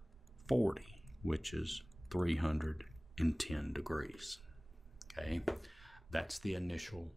40, which is 310 degrees. Okay, that's the initial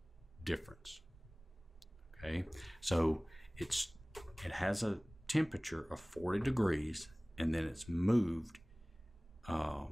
difference. Okay, so it's it has a temperature of 40 degrees and then it's moved uh,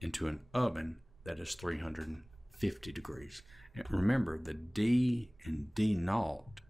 into an oven that is 350 degrees. Remember, the D and D naught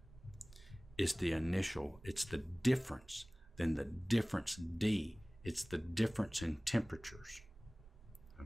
is the initial, it's the difference, then the difference D, it's the difference in temperatures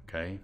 okay?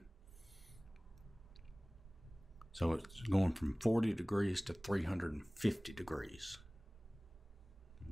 So it's going from 40 degrees to 350 degrees,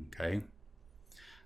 okay?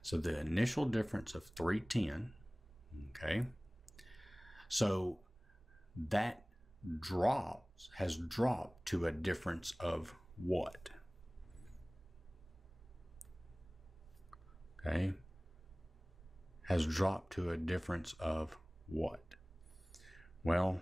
So the initial difference of 310, okay? So that drops, has dropped to a difference of what? Okay? Has dropped to a difference of what? Well,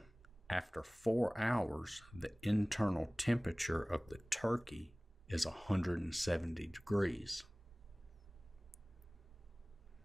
after four hours, the internal temperature of the turkey is 170 degrees.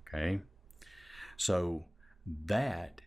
Okay, so that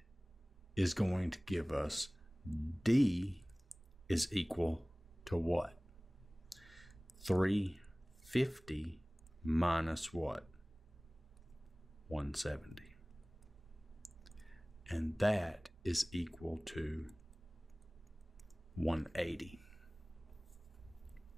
is going to give us D is equal to what? 350 minus what? 170 and that is equal to 180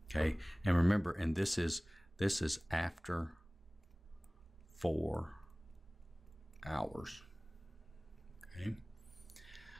okay and remember and this is this is after four hours okay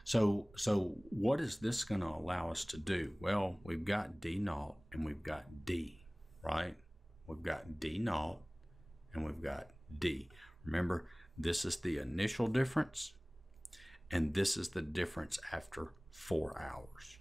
so so what is this going to allow us to do well we've got d naught and we've got d right we've got d naught and we've got d remember this is the initial difference and this is the difference after four hours.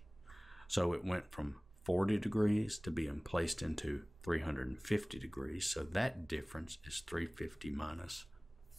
So it went from 40 degrees to being placed into 350 degrees. So that difference is 350 minus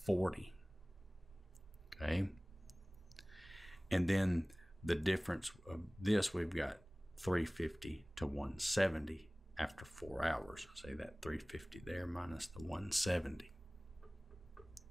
40. Okay. And then the difference of this, we've got 350 to 170 after four hours. Say that 350 there minus the 170.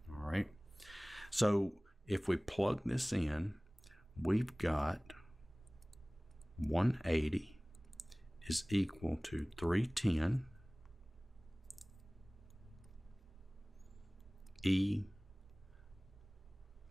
All right. So if we plug this in, we've got 180 is equal to 310 e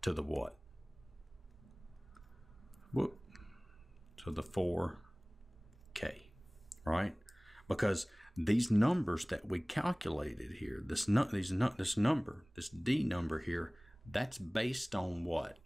to the what? Whoop. To the 4k, right? Because these numbers that we calculated here, this nu- these nu- this number, this d number here, that's based on what?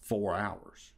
Four hours.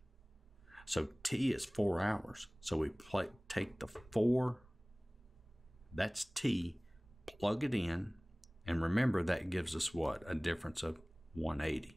So t is four hours. So we play, take the four, that's t, plug it in, and remember that gives us what? A difference of 180.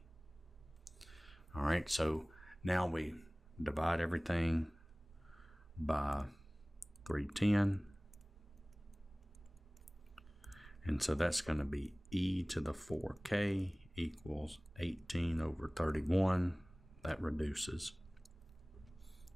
All right, so now we divide everything by 310. And so that's going to be e to the 4k equals 18 over 31. That reduces.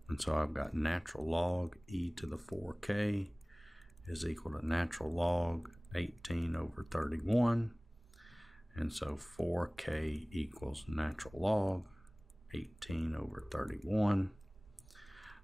And so I've got natural log e to the 4k is equal to natural log 18 over 31. And so 4k equals natural log 18 over 31.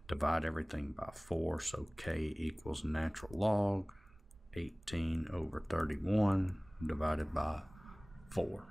Divide everything by 4, so k equals natural log 18 over 31 divided by 4.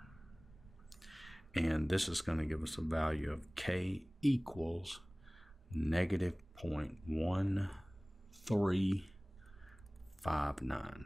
And this is going to give us a value of k equals negative 0.1359.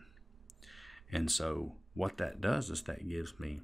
And so what that does is that gives me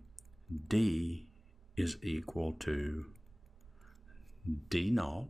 d is equal to d naught,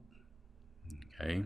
okay,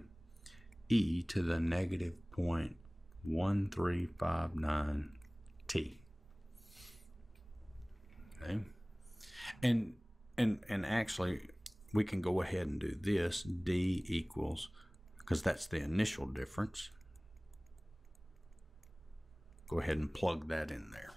e to the negative 0.1359 t. Okay, and and and actually we can go ahead and do this. D equals because that's the initial difference. Go ahead and plug that in there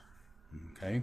okay?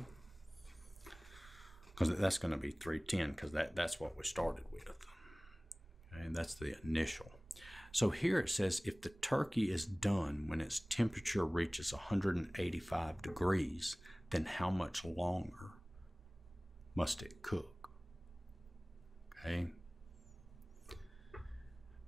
Because that's going to be 310 because that that's what we started with and that's the initial. So here it says if the turkey is done when its temperature reaches 185 degrees then how much longer must it cook? Okay.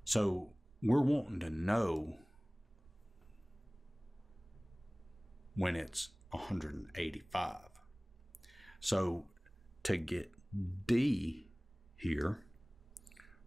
So we're wanting to know when it's 185. So to get D here,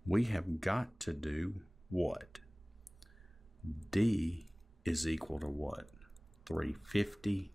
we have got to do what? D is equal to what? 350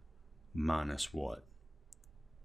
minus what?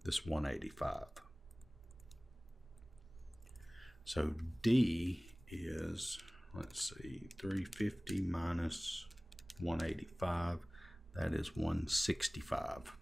This 185. So D is, let's see, 350 minus 185 that is 165.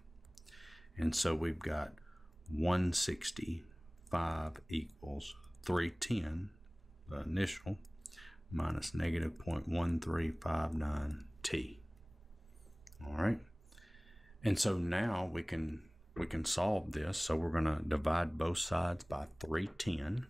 And so we've got 165 equals 310, the initial, minus negative 0.1359 t. All right. And so now we can we can solve this. So we're going to divide both sides by 310.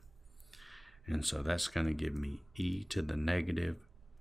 And so that's going to give me e to the negative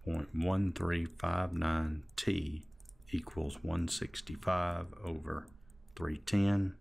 0.1359 t equals 165 over 310.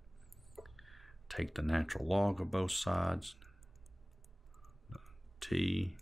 Take the natural log of both sides. T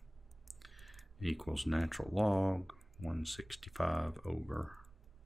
equals natural log 165 over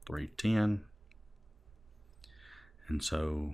310. And so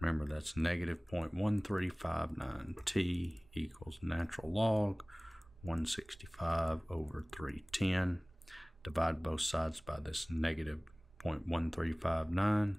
remember that's negative 0.1359 t equals natural log 165 over 310 divide both sides by this negative 0.1359.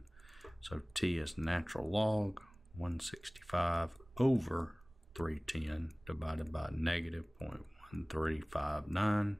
So t is natural log 165 over 310 divided by negative 0.1359. And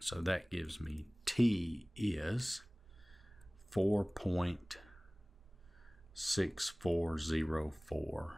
so that gives me t is 4.6404.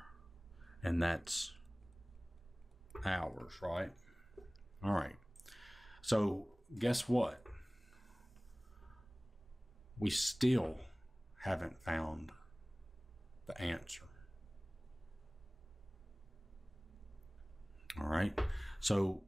And that's hours, right? All right. So guess what? We still haven't found the answer. All right. So,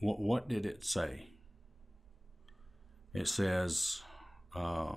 what what did it say? It says, uh,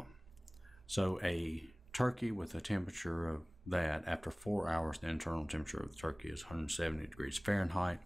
so a turkey with a temperature of that after four hours, the internal temperature of the turkey is 170 degrees Fahrenheit.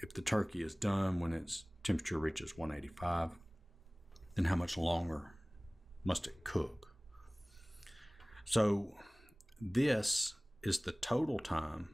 If the turkey is done when its temperature reaches 185, then how much longer must it cook? So, this is the total time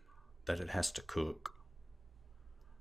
that it has to cook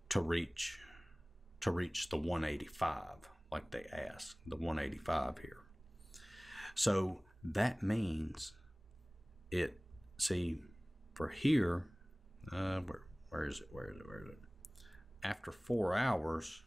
to reach to reach the 185 like they ask the 185 here. So that means it see for here uh, where, where is it where is it where is it? After four hours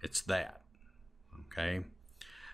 it's that okay?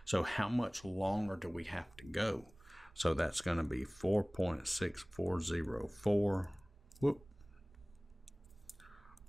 So how much longer do we have to go? So that's going to be 4.6404 whoop.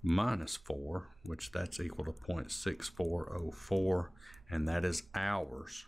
Minus 4 which that's equal to 0.6404 and that is hours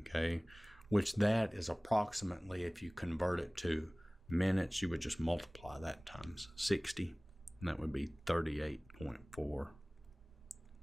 okay? Which that is approximately if you convert it to minutes you would just multiply that times 60 and that would be 38.4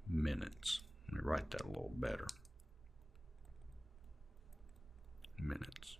minutes. Let me write that a little better. Minutes.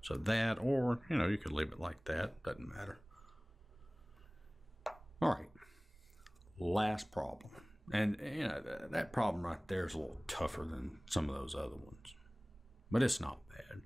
So that or you know you could leave it like that doesn't matter all right last problem and you know that problem right there is a little tougher than some of those other ones but it's not bad.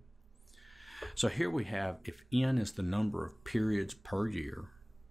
So here we have if n is the number of periods per year,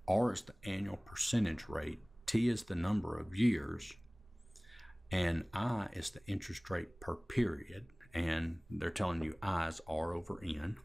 r is the annual percentage rate, t is the number of years, and i is the interest rate per period, and they're telling you i is r over n,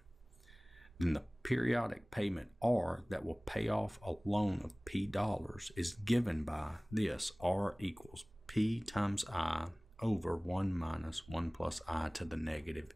then the periodic payment r that will pay off a loan of p dollars is given by this r equals p times i over 1 minus 1 plus i to the negative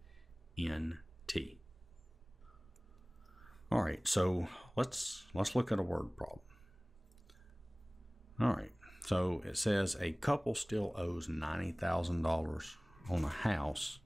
NT. All right, so let's let's look at a word problem. All right, so it says a couple still owes ninety thousand dollars on a house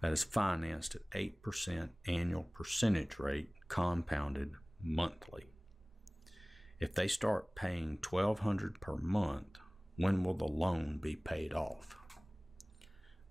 that is financed at eight percent annual percentage rate, compounded monthly. If they start paying twelve hundred per month, when will the loan be paid off?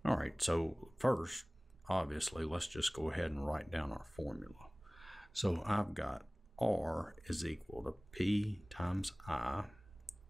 All right, so first obviously, let's just go ahead and write down our formula. So I've got R is equal to P times I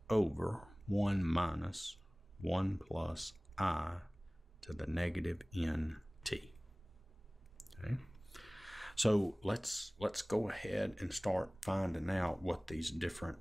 over 1 minus 1 plus I to the negative NT. Okay. So let's let's go ahead and start finding out what these different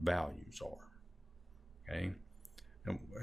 values are. Okay.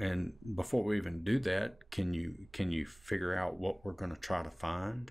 And before we even do that, can you can you figure out what we're going to try to find?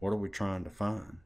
What are we trying to find?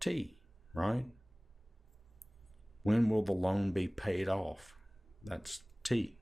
T, right? When will the loan be paid off? That's T.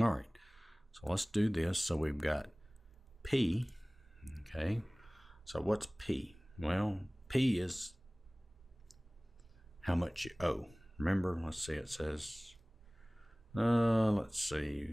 All right. So let's do this. So we've got P. Okay. So what's P? Well, P is how much you owe. Remember, let's see, it says uh, let's see.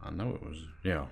I know it was, yeah.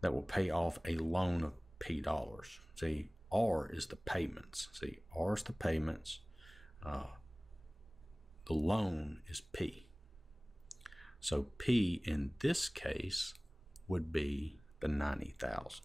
That will pay off a loan of P dollars. See, R is the payments. See, R is the payments. Uh, the loan is P. So P in this case would be the 90,000.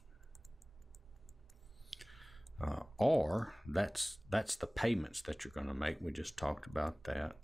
Uh, R, that's that's the payments that you're going to make. We just talked about that.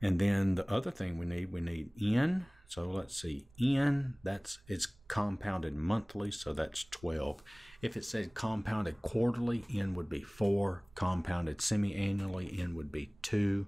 And then the other thing we need, we need N. So let's see, N, that's it's compounded monthly, so that's 12. If it said compounded quarterly, N would be 4. Compounded semi-annually, N would be 2.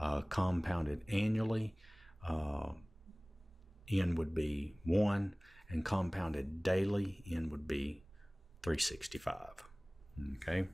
Uh, compounded annually, uh, N would be 1. And compounded daily, N would be 365. Okay.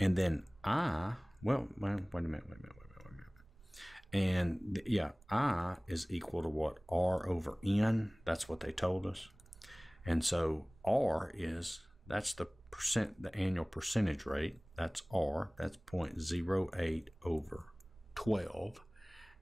And then I, well, wait a minute, wait a minute, wait a minute. wait a minute. And yeah, I is equal to what? R over N. That's what they told us. And so R is, that's the percent, the annual percentage rate. that's r, that's 0.08 over 12.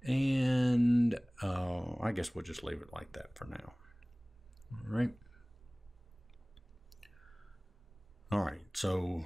And uh, I guess we'll just leave it like that for now. All right. All right, so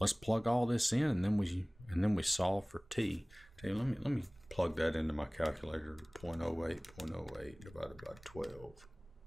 let's plug all this in and then we and then we solve for t. Okay, let me let me plug that into my calculator 0.08 0.08 divided by 12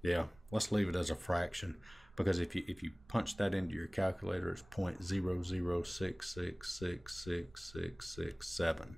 yeah let's leave it as a fraction because if you if you punch that into your calculator it's 0.006666667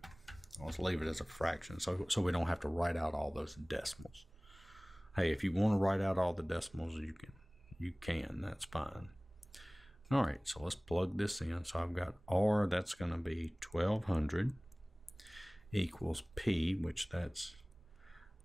let's leave it as a fraction so so we don't have to write out all those decimals. Hey if you want to write out all the decimals you can you can that's fine. All right so let's plug this in. So I've got R that's going to be 1200 equals P, which that's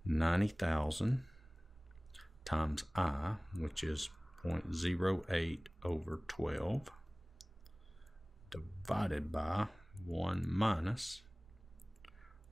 90,000 times I, which is 0.08 over 12, divided by 1 minus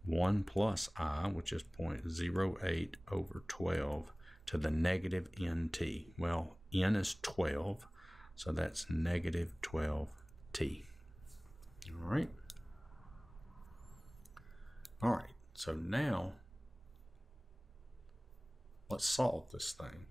1 plus I, which is 0.08 over 12, to the negative nt. Well, n is 12, so that's negative 12t. All right. All right, so now let's solve this thing.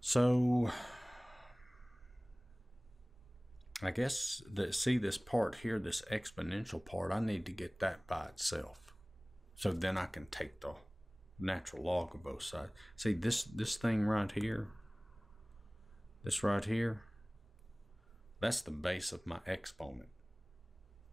So I guess that see this part here, this exponential part, I need to get that by itself. So then I can take the natural log of both sides. See this this thing right here, this right here, that's the base of my exponent.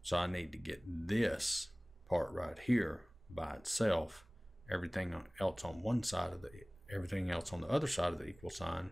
So I need to get this part right here by itself, everything else on one side of the, everything else on the other side of the equal sign,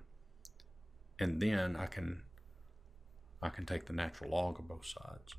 and then I can, I can take the natural log of both sides.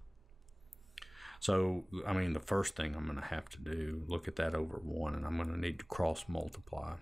So, I mean, the first thing I'm going to have to do, look at that over 1, and I'm going to need to cross multiply.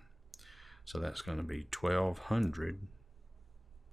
So that's going to be 1200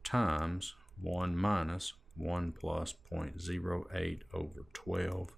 times 1 minus 1 plus 0.08 over 12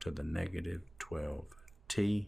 to the negative 12t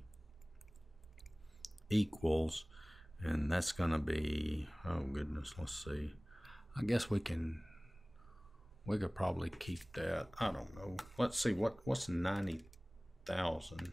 equals, and that's going to be, oh goodness, let's see. I guess we can, we could probably keep that. I don't know. Let's see, what what's 90,000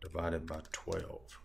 divided by 12?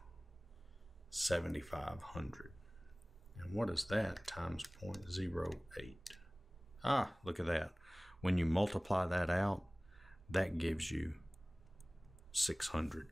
7,500. And what is that times 0.08? Ah, look at that. When you multiply that out, that gives you 600.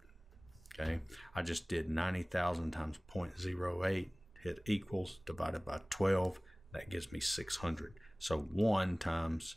Okay, I just did 90,000 times 0.08, hit equals, divided by 12, that gives me 600. So 1 times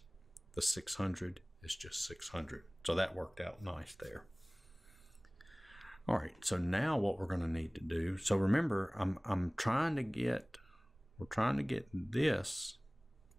the 600 is just 600. So that worked out nice there. All right, so now what we're going to need to do, so remember, I'm, I'm trying to get, we're trying to get this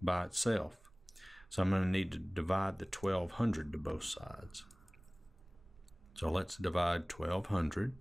by itself. So I'm going to need to divide the 1200 to both sides. So let's divide 1200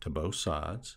to both sides.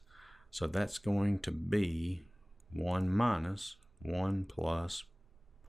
So that's going to be 1 minus 1 plus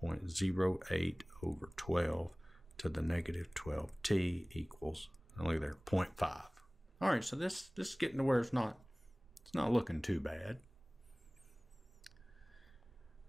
0.08 over 12 to the negative 12t equals, look there, 0.5. All right, so this, this is getting to where it's not, it's not looking too bad.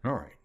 All right,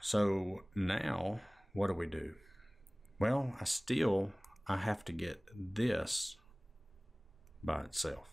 so now what do we do? Well, I still, I have to get this by itself.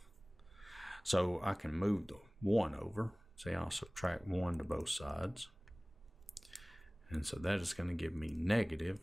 So I can move the 1 over. See, I'll subtract 1 to both sides. And so that is going to give me negative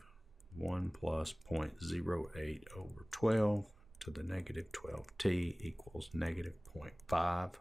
1 plus 0.08 over 12 to the negative 12t equals negative 0.5.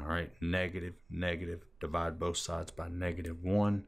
All right, negative, negative, divide both sides by negative 1.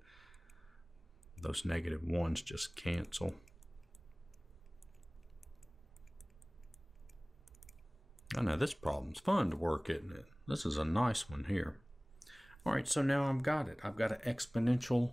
Those negative 1s just cancel. I know this problem's fun to work, isn't it? This is a nice one here. All right, so now I've got it. I've got an exponential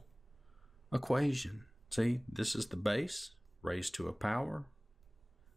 equation. See, this is the base raised to a power.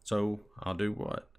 So I'll do what?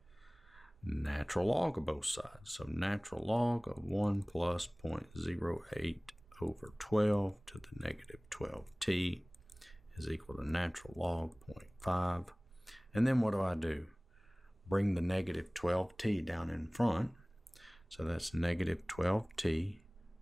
natural log of both sides. So natural log of 1 plus 0.08 over 12 to the negative 12t is equal to natural log 0.5. And then what do I do? Bring the negative 12t down in front. So that's negative 12t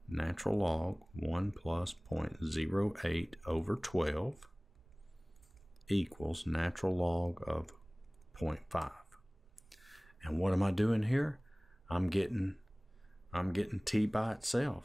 natural log 1 plus 0.08 over 12 equals natural log of 0.5. And what am I doing here? I'm getting I'm getting t by itself.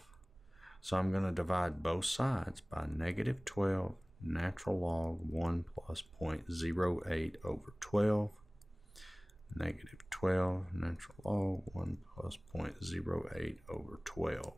So I'm going to divide both sides by negative 12 natural log 1 plus 0.08 over 12 negative 12 natural log 1 plus 0.08 over 12.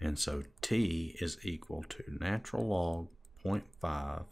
And so t is equal to natural log 0.5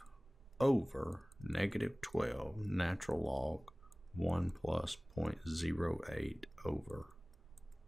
over negative 12 natural log 1 plus 0.08 over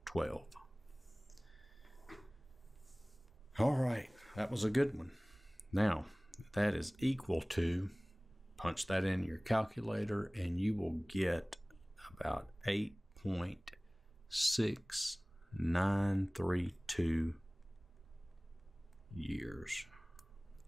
12. All right, that was a good one. Now, that is equal to, punch that in your calculator, and you will get about 8.6932 years.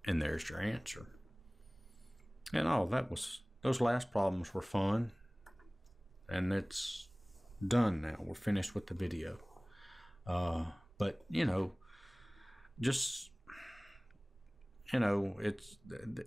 And there's your answer. And oh, that was, those last problems were fun. And it's done now. We're finished with the video. Uh, but, you know, just you know it's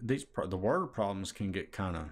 these the word problems can get kind of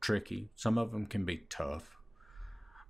tricky some of them can be tough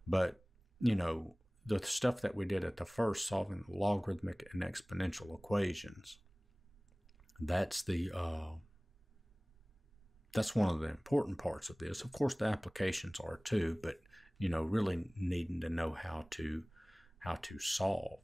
but you know the stuff that we did at the first solving logarithmic and exponential equations that's the uh, that's one of the important parts of this of course the applications are too but you know really needing to know how to how to solve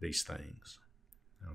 these things,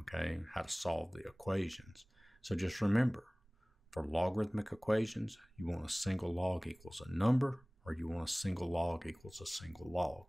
okay, how to solve the equations. So just remember, for logarithmic equations, you want a single log equals a number, or you want a single log equals a single log.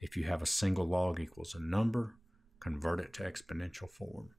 If you have a single log equals a number, convert it to exponential form.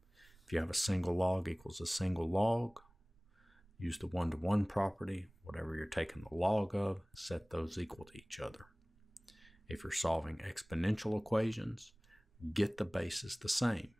If you have a single log equals a single log, use the one-to-one -one property, whatever you're taking the log of, set those equal to each other. If you're solving exponential equations, get the bases the same.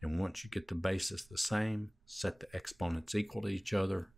And once you get the bases the same, set the exponents equal to each other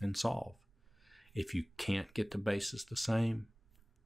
and solve. If you can't get the bases the same,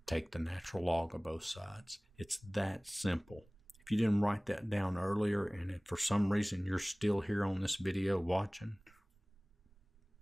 take the natural log of both sides. It's that simple. If you didn't write that down earlier and for some reason you're still here on this video watching,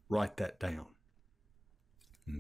write that down.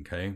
Okay?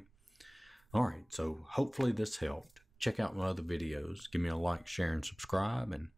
All right, so hopefully this helped check out my other videos. Give me a like, share, and subscribe. And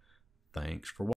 thanks for watching.